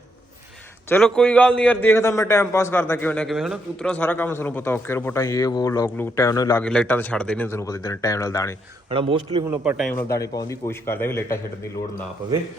ਚਲੋ ਕੋਈ ਗੱਲ ਨਹੀਂ ਯਾਰ, ਦੇਖਦਾ ਮੈਂ ਟਾਈਮ ਪਾਸ ਕਰਦਾ ਕਿਵੇਂ ਨਾ ਕਿਵੇਂ, ਹਨਾ? ਪੁੱਤਰਾ ਸਾਰਾ ਕੰਮ ਤੁਹਾਨੂੰ ਪਤਾ, ਔਖੇ ਰਿਪੋਰਟਾਂ ਇਹ, ਉਹ ਲੋਕ ਲੂਕ ਟਾਈਮ ਨਾਲ ਲਾ ਕੇ ਲਾਈਟਾਂ ਤਾਂ ਛੱਡਦੇ ਨੇ ਤੁਹਾਨੂੰ ਪਤਾ ਦਿਨ ਟਾਈਮ ਨਾਲ ਦਾਣੇ। ਹਨਾ ਮੋਸਟਲੀ ਹੁਣ ਆਪਾਂ ਟਾਈਮ ਨਾਲ ਦਾਣੇ ਪਾਉਣ ਦੀ ਕੋਸ਼ਿਸ਼ ਕਰਦੇ ਆ ਵੀ ਲਾਈਟਾਂ ਛੱਡਣ ਦੀ ਲੋੜ ਨਾ ਪਵੇ।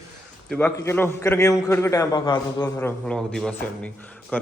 ਤੇ ਬਾਕੀ ਚਲੋ ਕਰ ਗੇਮ ਖੇਡ ਕੇ ਟਾਈਮ ਪਾਸ ਕਰ ਤਾਂ ਫਿਰ ਵਲੌਗ ਦੀ ਬਸ ਇੰਨੀ ਕਰ